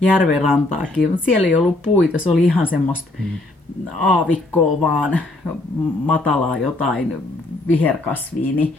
järven rantaakin, mutta siellä ei ollut puita. Se oli ihan semmoista hmm. aavikkoa vaan, matalaa jotain viherkasvia, niin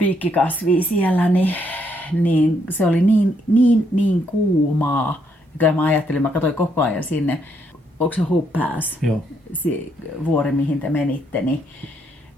piikkikasvia siellä, niin, niin se oli niin, niin, niin kuumaa. Ja kyllä mä ajattelin, mä katsoin koko ajan sinne, onko se Pass, Joo. Se vuori mihin te menitte, niin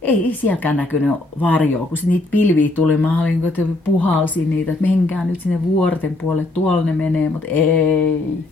ei sielläkään näkynyt varjoa, kun niitä pilviä tuli. Mä olin, että puhalsin niitä, että menkää nyt sinne vuorten puolelle, tuolla ne menee, mutta ei.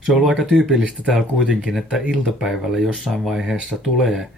Se on ollut aika tyypillistä täällä kuitenkin, että iltapäivällä jossain vaiheessa tulee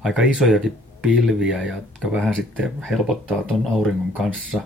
aika isojakin pilviä, jotka vähän sitten helpottaa tuon auringon kanssa.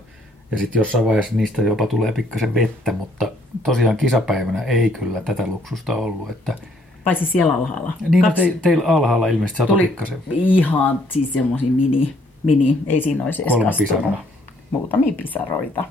Ja sitten jossain vaiheessa niistä jopa tulee pikkasen vettä, mutta tosiaan kisapäivänä ei kyllä tätä luksusta ollut. Että Paitsi siellä alhaalla. niin, no te, teillä alhaalla ilmeisesti satoi Tuli pikkasen. ihan siis semmoisia mini, mini, ei siinä olisi edes Kolme kastunut. pisaraa. Muutamia pisaroita.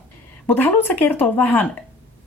Mutta haluatko kertoa vähän,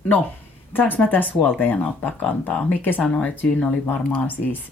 no, saanko mä tässä huoltajana ottaa kantaa? Mikke sanoi, että syyn oli varmaan siis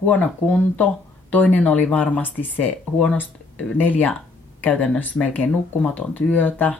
huono kunto. Toinen oli varmasti se huonost, neljä käytännössä melkein nukkumaton työtä.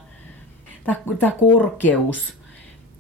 Tämä korkeus,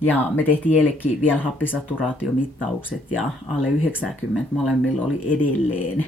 ja me tehtiin eilenkin vielä happisaturaatiomittaukset ja alle 90 molemmilla oli edelleen.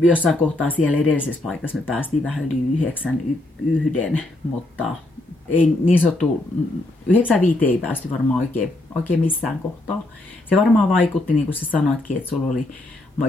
Jossain kohtaa siellä edellisessä paikassa me päästiin vähän yli 91, mutta ei niin sanottu, 95 ei päästy varmaan oikein, oikein missään kohtaa. Se varmaan vaikutti, niin kuin sä sanoitkin, että sulla oli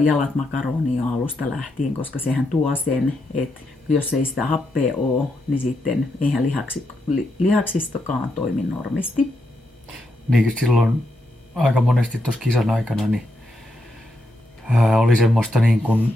jalat makaroni jo alusta lähtien, koska sehän tuo sen, että jos ei sitä happea ole, niin sitten eihän lihaksi, li, lihaksistokaan toimi normisti. Niin silloin aika monesti tuossa kisan aikana niin, ää, oli semmoista niin kuin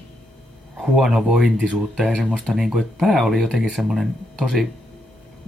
huonovointisuutta ja semmoista, niin kuin, että pää oli jotenkin semmoinen tosi,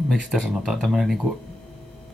miksi sitä sanotaan, tämmöinen niin kuin,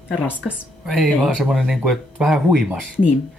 Raskas. ei, ei. vaan semmoinen, niin kuin, että vähän huimas. Niin.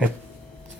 Et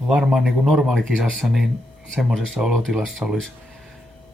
varmaan niin kuin normaalikisassa niin semmoisessa olotilassa olisi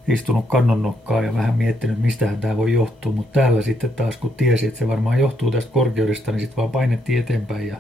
istunut kannonnokkaa ja vähän miettinyt, mistähän tämä voi johtua, mutta täällä sitten taas kun tiesi, että se varmaan johtuu tästä korkeudesta, niin sitten vaan painettiin eteenpäin ja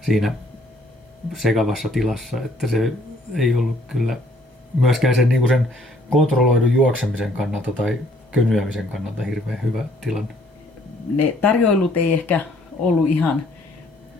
siinä sekavassa tilassa, että se ei ollut kyllä myöskään sen, niin kuin sen kontrolloidun juoksemisen kannalta tai könyämisen kannalta hirveän hyvä tilanne. Ne tarjoilut ei ehkä ollut ihan,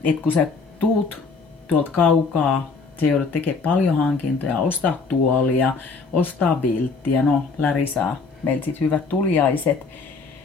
että kun sä tuut tuolta kaukaa, se joudut tekemään paljon hankintoja, ostaa tuolia, ostaa vilttiä, no Läri saa meiltä sitten hyvät tuliaiset.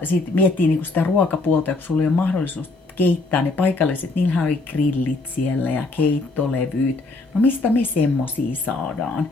Sitten miettii niinku sitä ruokapuolta, kun sulla ei ole mahdollisuus keittää ne paikalliset, niillähän oli grillit siellä ja keittolevyt. No mistä me semmosia saadaan?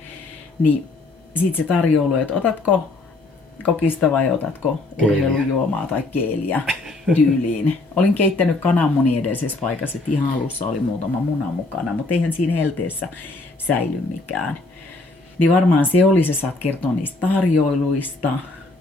Niin sitten se tarjoulu, että otatko kokista vai otatko Keeliä. urheilujuomaa tai keeliä tyyliin. Olin keittänyt kananmuni edellisessä paikassa, että ihan alussa oli muutama muna mukana, mutta eihän siinä helteessä säily mikään. Niin varmaan se oli, se saat kertoa niistä tarjoiluista.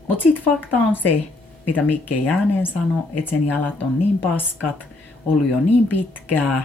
Mutta sitten fakta on se, mitä Mikke Jääneen sanoi, että sen jalat on niin paskat, ollut jo niin pitkää,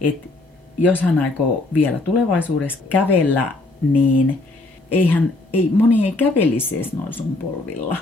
että jos hän aikoo vielä tulevaisuudessa kävellä, niin eihän, ei, moni ei kävelisi edes noin sun polvilla.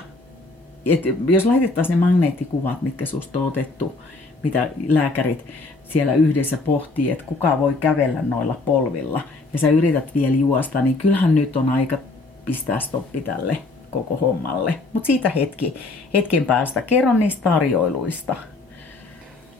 Et jos laitettaisiin ne magneettikuvat, mitkä susta on otettu, mitä lääkärit siellä yhdessä pohtii, että kuka voi kävellä noilla polvilla, ja sä yrität vielä juosta, niin kyllähän nyt on aika pistää stoppi tälle koko hommalle. Mutta siitä hetki, hetken päästä kerron niistä tarjoiluista.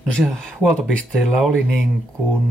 No siellä huoltopisteillä oli niin kuin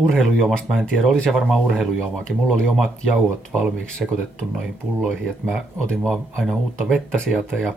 urheilujuomasta mä en tiedä, oli se varmaan urheilujuomaakin. Mulla oli omat jauhot valmiiksi sekoitettu noihin pulloihin, että mä otin vaan aina uutta vettä sieltä ja,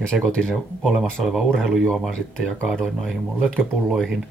ja sekoitin se olemassa oleva urheilujuoman sitten ja kaadoin noihin mun lötköpulloihin.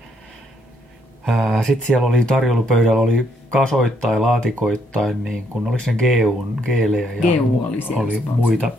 Sitten siellä oli tarjoulupöydällä oli kasoittain, laatikoittain, niin kun oliko se GUn, geelejä ja GU oli oli muita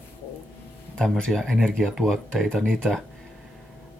tämmöisiä energiatuotteita, niitä,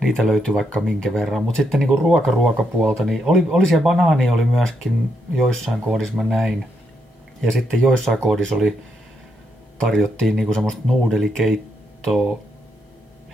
niitä löytyi vaikka minkä verran. Mutta sitten niin ruokaruokapuolta, niin oli, oli siellä banaani oli myöskin joissain kohdissa mä näin. Ja sitten joissain kohdissa oli, tarjottiin niin semmoista nuudelikeittoa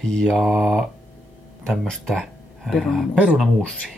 ja tämmöistä perunamuusia.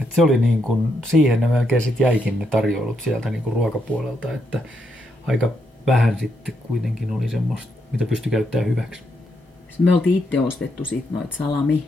Et se oli niin kuin, siihen ne melkein sit jäikin ne tarjoilut sieltä niin kuin ruokapuolelta, että aika vähän sitten kuitenkin oli semmoista, mitä pystyi käyttämään hyväksi. Me oltiin itse ostettu sit noita salami,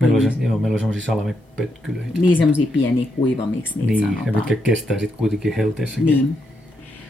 Meillä oli, se, joo, meillä oli semmoisia salamipötkylöitä. niin semmoisia pieniä kuivamiksi niitä Niin, ja sanotaan. mitkä kestää sitten kuitenkin helteessäkin. Niin.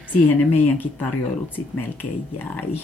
Siihen ne meidänkin tarjoilut sitten melkein jäi.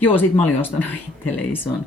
Joo, sit mä olin ostanut itselle ison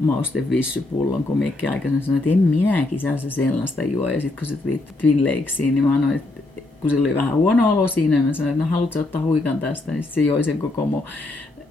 maustevissypullon, kun Mikki aikaisemmin sanoi, että en minäkin saa se sellaista juo. Ja sitten kun se tuli Twin Lakesiin, niin mä sanoin, että kun sillä oli vähän huono olo siinä, niin mä sanoin, että no haluatko ottaa huikan tästä, niin se joi sen koko mun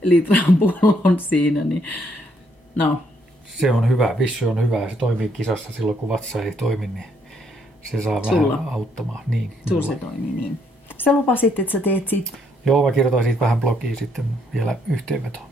litran pullon siinä. Niin... No, Se on hyvä, vissy on hyvä, se toimii kisassa silloin, kun vatsa ei toimi, niin se saa Sulla? vähän auttamaan. Niin, sulla se toimi niin. Sä lupasit, että sä teet sit Joo, mä kirjoitan siitä vähän blogiin sitten vielä yhteenvetoa.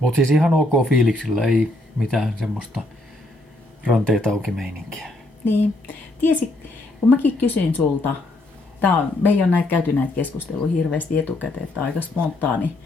Mutta siis ihan ok fiiliksillä, ei mitään semmoista ranteet auki meininkiä. Niin. Tiesi, kun mäkin kysyin sulta, tää on, me ei ole näitä käyty näitä keskusteluja hirveästi etukäteen, että aika spontaani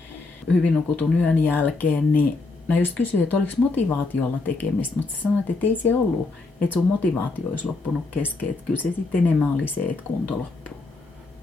hyvin nukutun yön jälkeen, niin mä just kysyin, että oliko motivaatiolla tekemistä, mutta sä sanoit, että ei se ollut, että sun motivaatio olisi loppunut kesken. Että kyllä se sitten enemmän oli se, että kunto loppuu.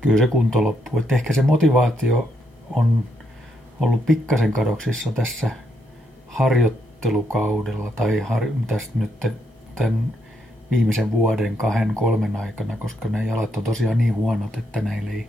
Kyllä se kunto loppuu. Että ehkä se motivaatio on ollut pikkasen kadoksissa tässä harjoittelukaudella tai har, tästä nyt tämän viimeisen vuoden, kahden, kolmen aikana, koska ne jalat on tosiaan niin huonot, että näillä ei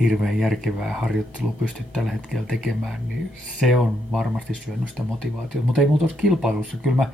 hirveän järkevää harjoittelua pysty tällä hetkellä tekemään, niin se on varmasti syönyt sitä motivaatiota. Mutta ei muuta kilpailussa. Kyllä mä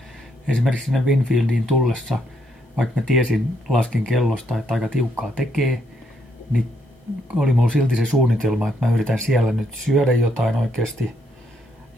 esimerkiksi sinne Winfieldiin tullessa, vaikka mä tiesin, laskin kellosta, että aika tiukkaa tekee, niin oli mulla silti se suunnitelma, että mä yritän siellä nyt syödä jotain oikeasti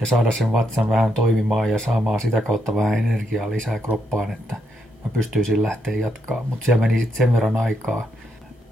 ja saada sen vatsan vähän toimimaan ja saamaan sitä kautta vähän energiaa lisää kroppaan, että mä pystyisin lähteä jatkaa. Mutta siellä meni sitten sen verran aikaa.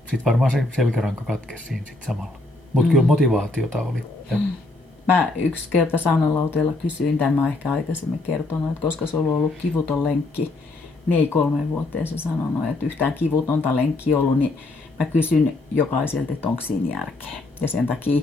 Sitten varmaan se selkäranka katkesi siinä sitten samalla. Mutta mm. kyllä motivaatiota oli. Ja... Mm. Mä yksi kerta saunalauteella kysyin, tämän mä ehkä aikaisemmin kertonut, että koska se on ollut kivuton lenkki, niin ei kolme vuoteen se sanonut, että yhtään kivutonta lenkki ollut, niin mä kysyn jokaiselta, että onko siinä järkeä. Ja sen takia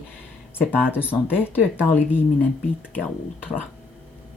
se päätös on tehty, että tämä oli viimeinen pitkä ultra.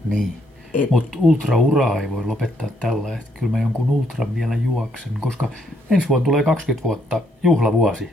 Niin. Et... Mutta ultrauraa ei voi lopettaa tällä, että kyllä mä jonkun ultran vielä juoksen, koska ensi vuonna tulee 20 vuotta juhlavuosi.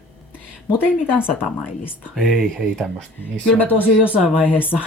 Mutta ei mitään satamailista. Ei, ei tämmöistä. Kyllä mä tosi jossain vaiheessa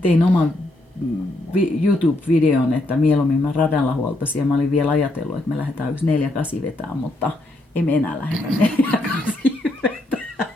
tein oman YouTube-videon, että mieluummin mä radalla huoltasin ja mä olin vielä ajatellut, että me lähdetään yksi neljä kasi vetää, mutta ei me enää lähdetä neljä kasi vetää.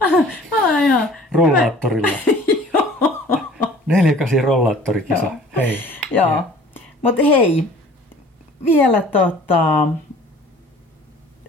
Mä, mä ihan... Rollaattorilla. Neljä kasi rollaattorikisa. Joo. Hei. Joo. Mutta hei, vielä tota,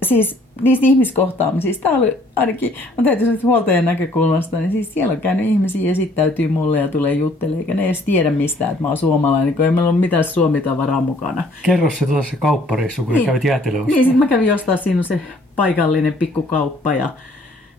siis niistä ihmiskohtaamisista, tämä oli ainakin, on täytyy sanoa huoltajan näkökulmasta, niin siis siellä on käynyt ihmisiä esittäytyy mulle ja tulee juttelemaan, eikä ne edes tiedä mistään, että mä oon suomalainen, kun ei meillä ole mitään suomitavaraa mukana. Kerro se tuossa se kauppareissu, kun niin. kävit jäätelöä Niin, sitten mä kävin ostaa siinä se paikallinen pikkukauppa ja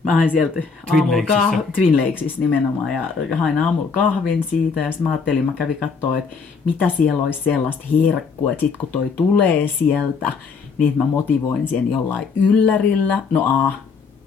mä hain sieltä aamulla kah- Twin Lakesissa nimenomaan ja hain aamulla kahvin siitä ja sitten mä ajattelin, mä kävin katsoa, että mitä siellä olisi sellaista herkkua, että sitten kun toi tulee sieltä, niin mä motivoin sen jollain yllärillä. No a,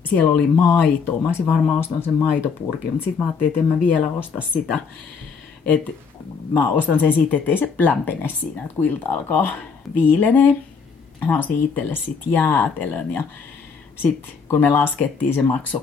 siellä oli maito. Mä olisin varmaan ostanut sen maitopurkin, mutta sitten mä ajattelin, että en mä vielä osta sitä. Että mä ostan sen siitä, ettei se lämpene siinä, että kun ilta alkaa viilenee. Mä osin itselle sitten jäätelön ja sitten kun me laskettiin, se maksoi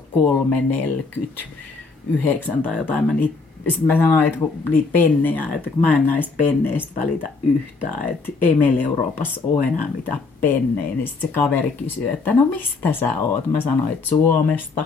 3,49 tai jotain. Mä niitä sitten mä sanoin, että kun niitä pennejä, että kun mä en näistä penneistä välitä yhtään, että ei meillä Euroopassa ole enää mitään pennejä, niin sitten se kaveri kysyy, että no mistä sä oot? Mä sanoin, että Suomesta.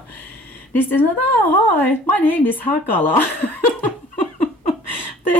Niin sitten sanoin, että hi, my name is Hakala. Te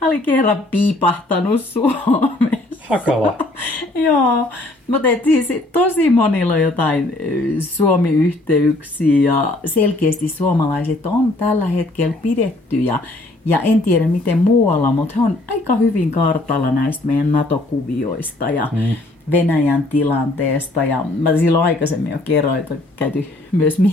oli kerran piipahtanut Suomessa. Hakala. Joo, mutta siis tosi monilla on jotain Suomi-yhteyksiä ja selkeästi suomalaiset on tällä hetkellä pidetty ja, ja en tiedä miten muualla, mutta he on aika hyvin kartalla näistä meidän NATO-kuvioista ja mm. Venäjän tilanteesta. Ja mä silloin aikaisemmin jo kerroin, että on käyty myös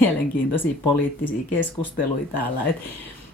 mielenkiintoisia poliittisia keskusteluja täällä. Et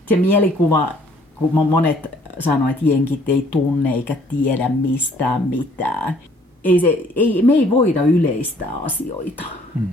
se mielikuva, kun monet sanoivat, että jenkit ei tunne eikä tiedä mistään mitään ei se, ei, me ei voida yleistää asioita. Hmm.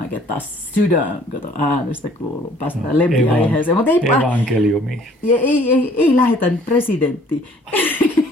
Oikein taas sydän, kato äänestä kuuluu, päästään no, lempiaiheeseen. Mutta ei, evankeliumi. Ei, ei, ei, ei lähetä presidentti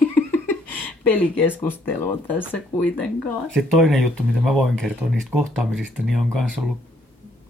pelikeskustelua tässä kuitenkaan. Sitten toinen juttu, mitä mä voin kertoa niistä kohtaamisista, niin on myös ollut,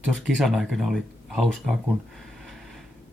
jos kisan aikana oli hauskaa, kun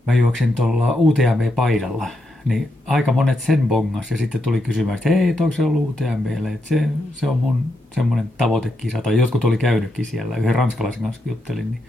mä juoksin tuolla UTMV-paidalla – niin aika monet sen bongas ja sitten tuli kysymään, että hei, onko se ollut UTMBlle, että se, se on mun semmoinen tavoitekisa, tai jotkut oli käynytkin siellä, yhden ranskalaisen kanssa juttelin, niin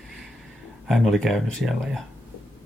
hän oli käynyt siellä ja,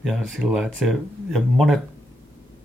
ja sillä että se, ja monet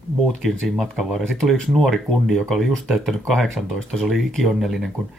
muutkin siinä matkan varrella. Sitten oli yksi nuori kundi, joka oli just täyttänyt 18, se oli ikionnellinen, kun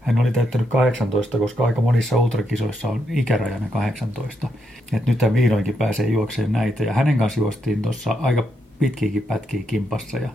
hän oli täyttänyt 18, koska aika monissa ultrakisoissa on ikärajana 18. Että nyt hän vihdoinkin pääsee juokseen näitä. Ja hänen kanssa juostiin tuossa aika pitkiäkin pätkiä kimpassa ja,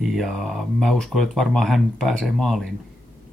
ja mä uskon, että varmaan hän pääsee maaliin,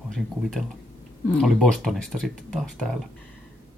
voisin kuvitella. Mm. Oli Bostonista sitten taas täällä.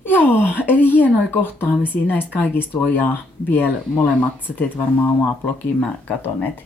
Joo, eli hienoja kohtaamisia näistä kaikista voi ja vielä molemmat, sä teet varmaan omaa blogia, mä katon, että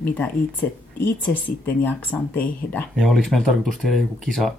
mitä itse, itse sitten jaksan tehdä. Ja oliko meillä tarkoitus tehdä joku kisa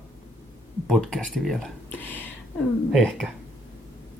podcasti vielä? Mm. Ehkä.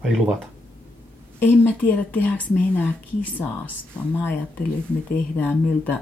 Ei luvata. En mä tiedä, tehdäänkö me enää kisasta. Mä ajattelin, että me tehdään miltä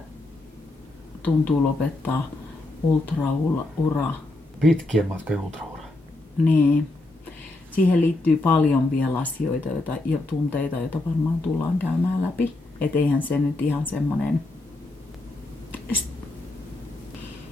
tuntuu lopettaa ultraura. Pitkien matkojen ultraura. Niin. Siihen liittyy paljon vielä asioita joita, ja tunteita, joita varmaan tullaan käymään läpi. Et eihän se nyt ihan semmoinen...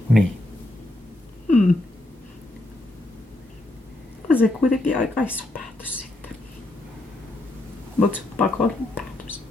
Niin. Hmm. On se kuitenkin aika iso päätös sitten. Mutta pakollinen päätös.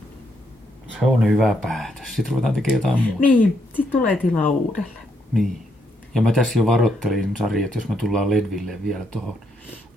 Se on hyvä päätös. Sitten ruvetaan tekemään jotain muuta. Niin, sitten tulee tilaa uudelle. Niin. Ja mä tässä jo varoittelin, Sari, että jos me tullaan Ledville vielä tuohon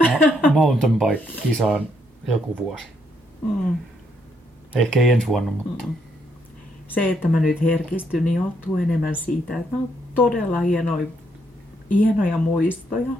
mountain bike-kisaan joku vuosi. Mm. Ehkä ei ensi vuonna, mutta... Mm. Se, että mä nyt herkistyn, niin johtuu enemmän siitä, että on todella hienoja, hienoja muistoja.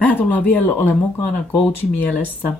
Vähän tullaan vielä ole mukana coachimielessä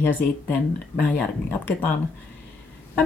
ja sitten vähän jatketaan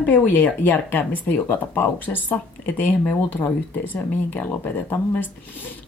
MPUjen järkkäämistä joka tapauksessa. Että eihän me ultrayhteisöä mihinkään lopeteta. Mun mielestä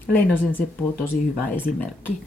Leinosen Seppo on tosi hyvä esimerkki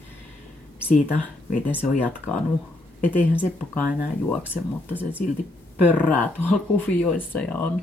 siitä, miten se on jatkanut. Että eihän Seppokaan enää juokse, mutta se silti pörrää tuolla kuvioissa ja on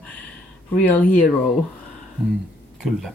real hero. Mm, kyllä.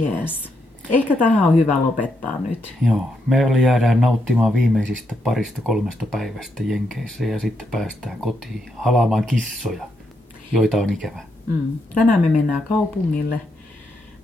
Yes. Ehkä tähän on hyvä lopettaa nyt. Joo, me jäädään nauttimaan viimeisistä parista kolmesta päivästä Jenkeissä ja sitten päästään kotiin halaamaan kissoja, joita on ikävä. Mm. Tänään me mennään kaupungille.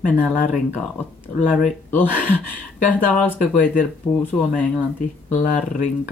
Mennään Larrin kanssa. Larry, Tämä on hauska, kun ei tiedä puhua suomen englanti. Larrin,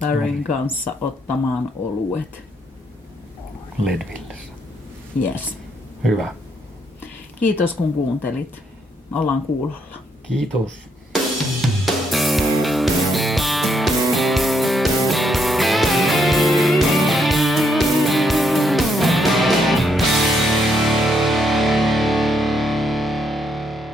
Larrin kanssa ottamaan oluet. Ledvillessä. Yes. Hyvä. Kiitos kun kuuntelit. Ollaan kuulolla. Kiitos.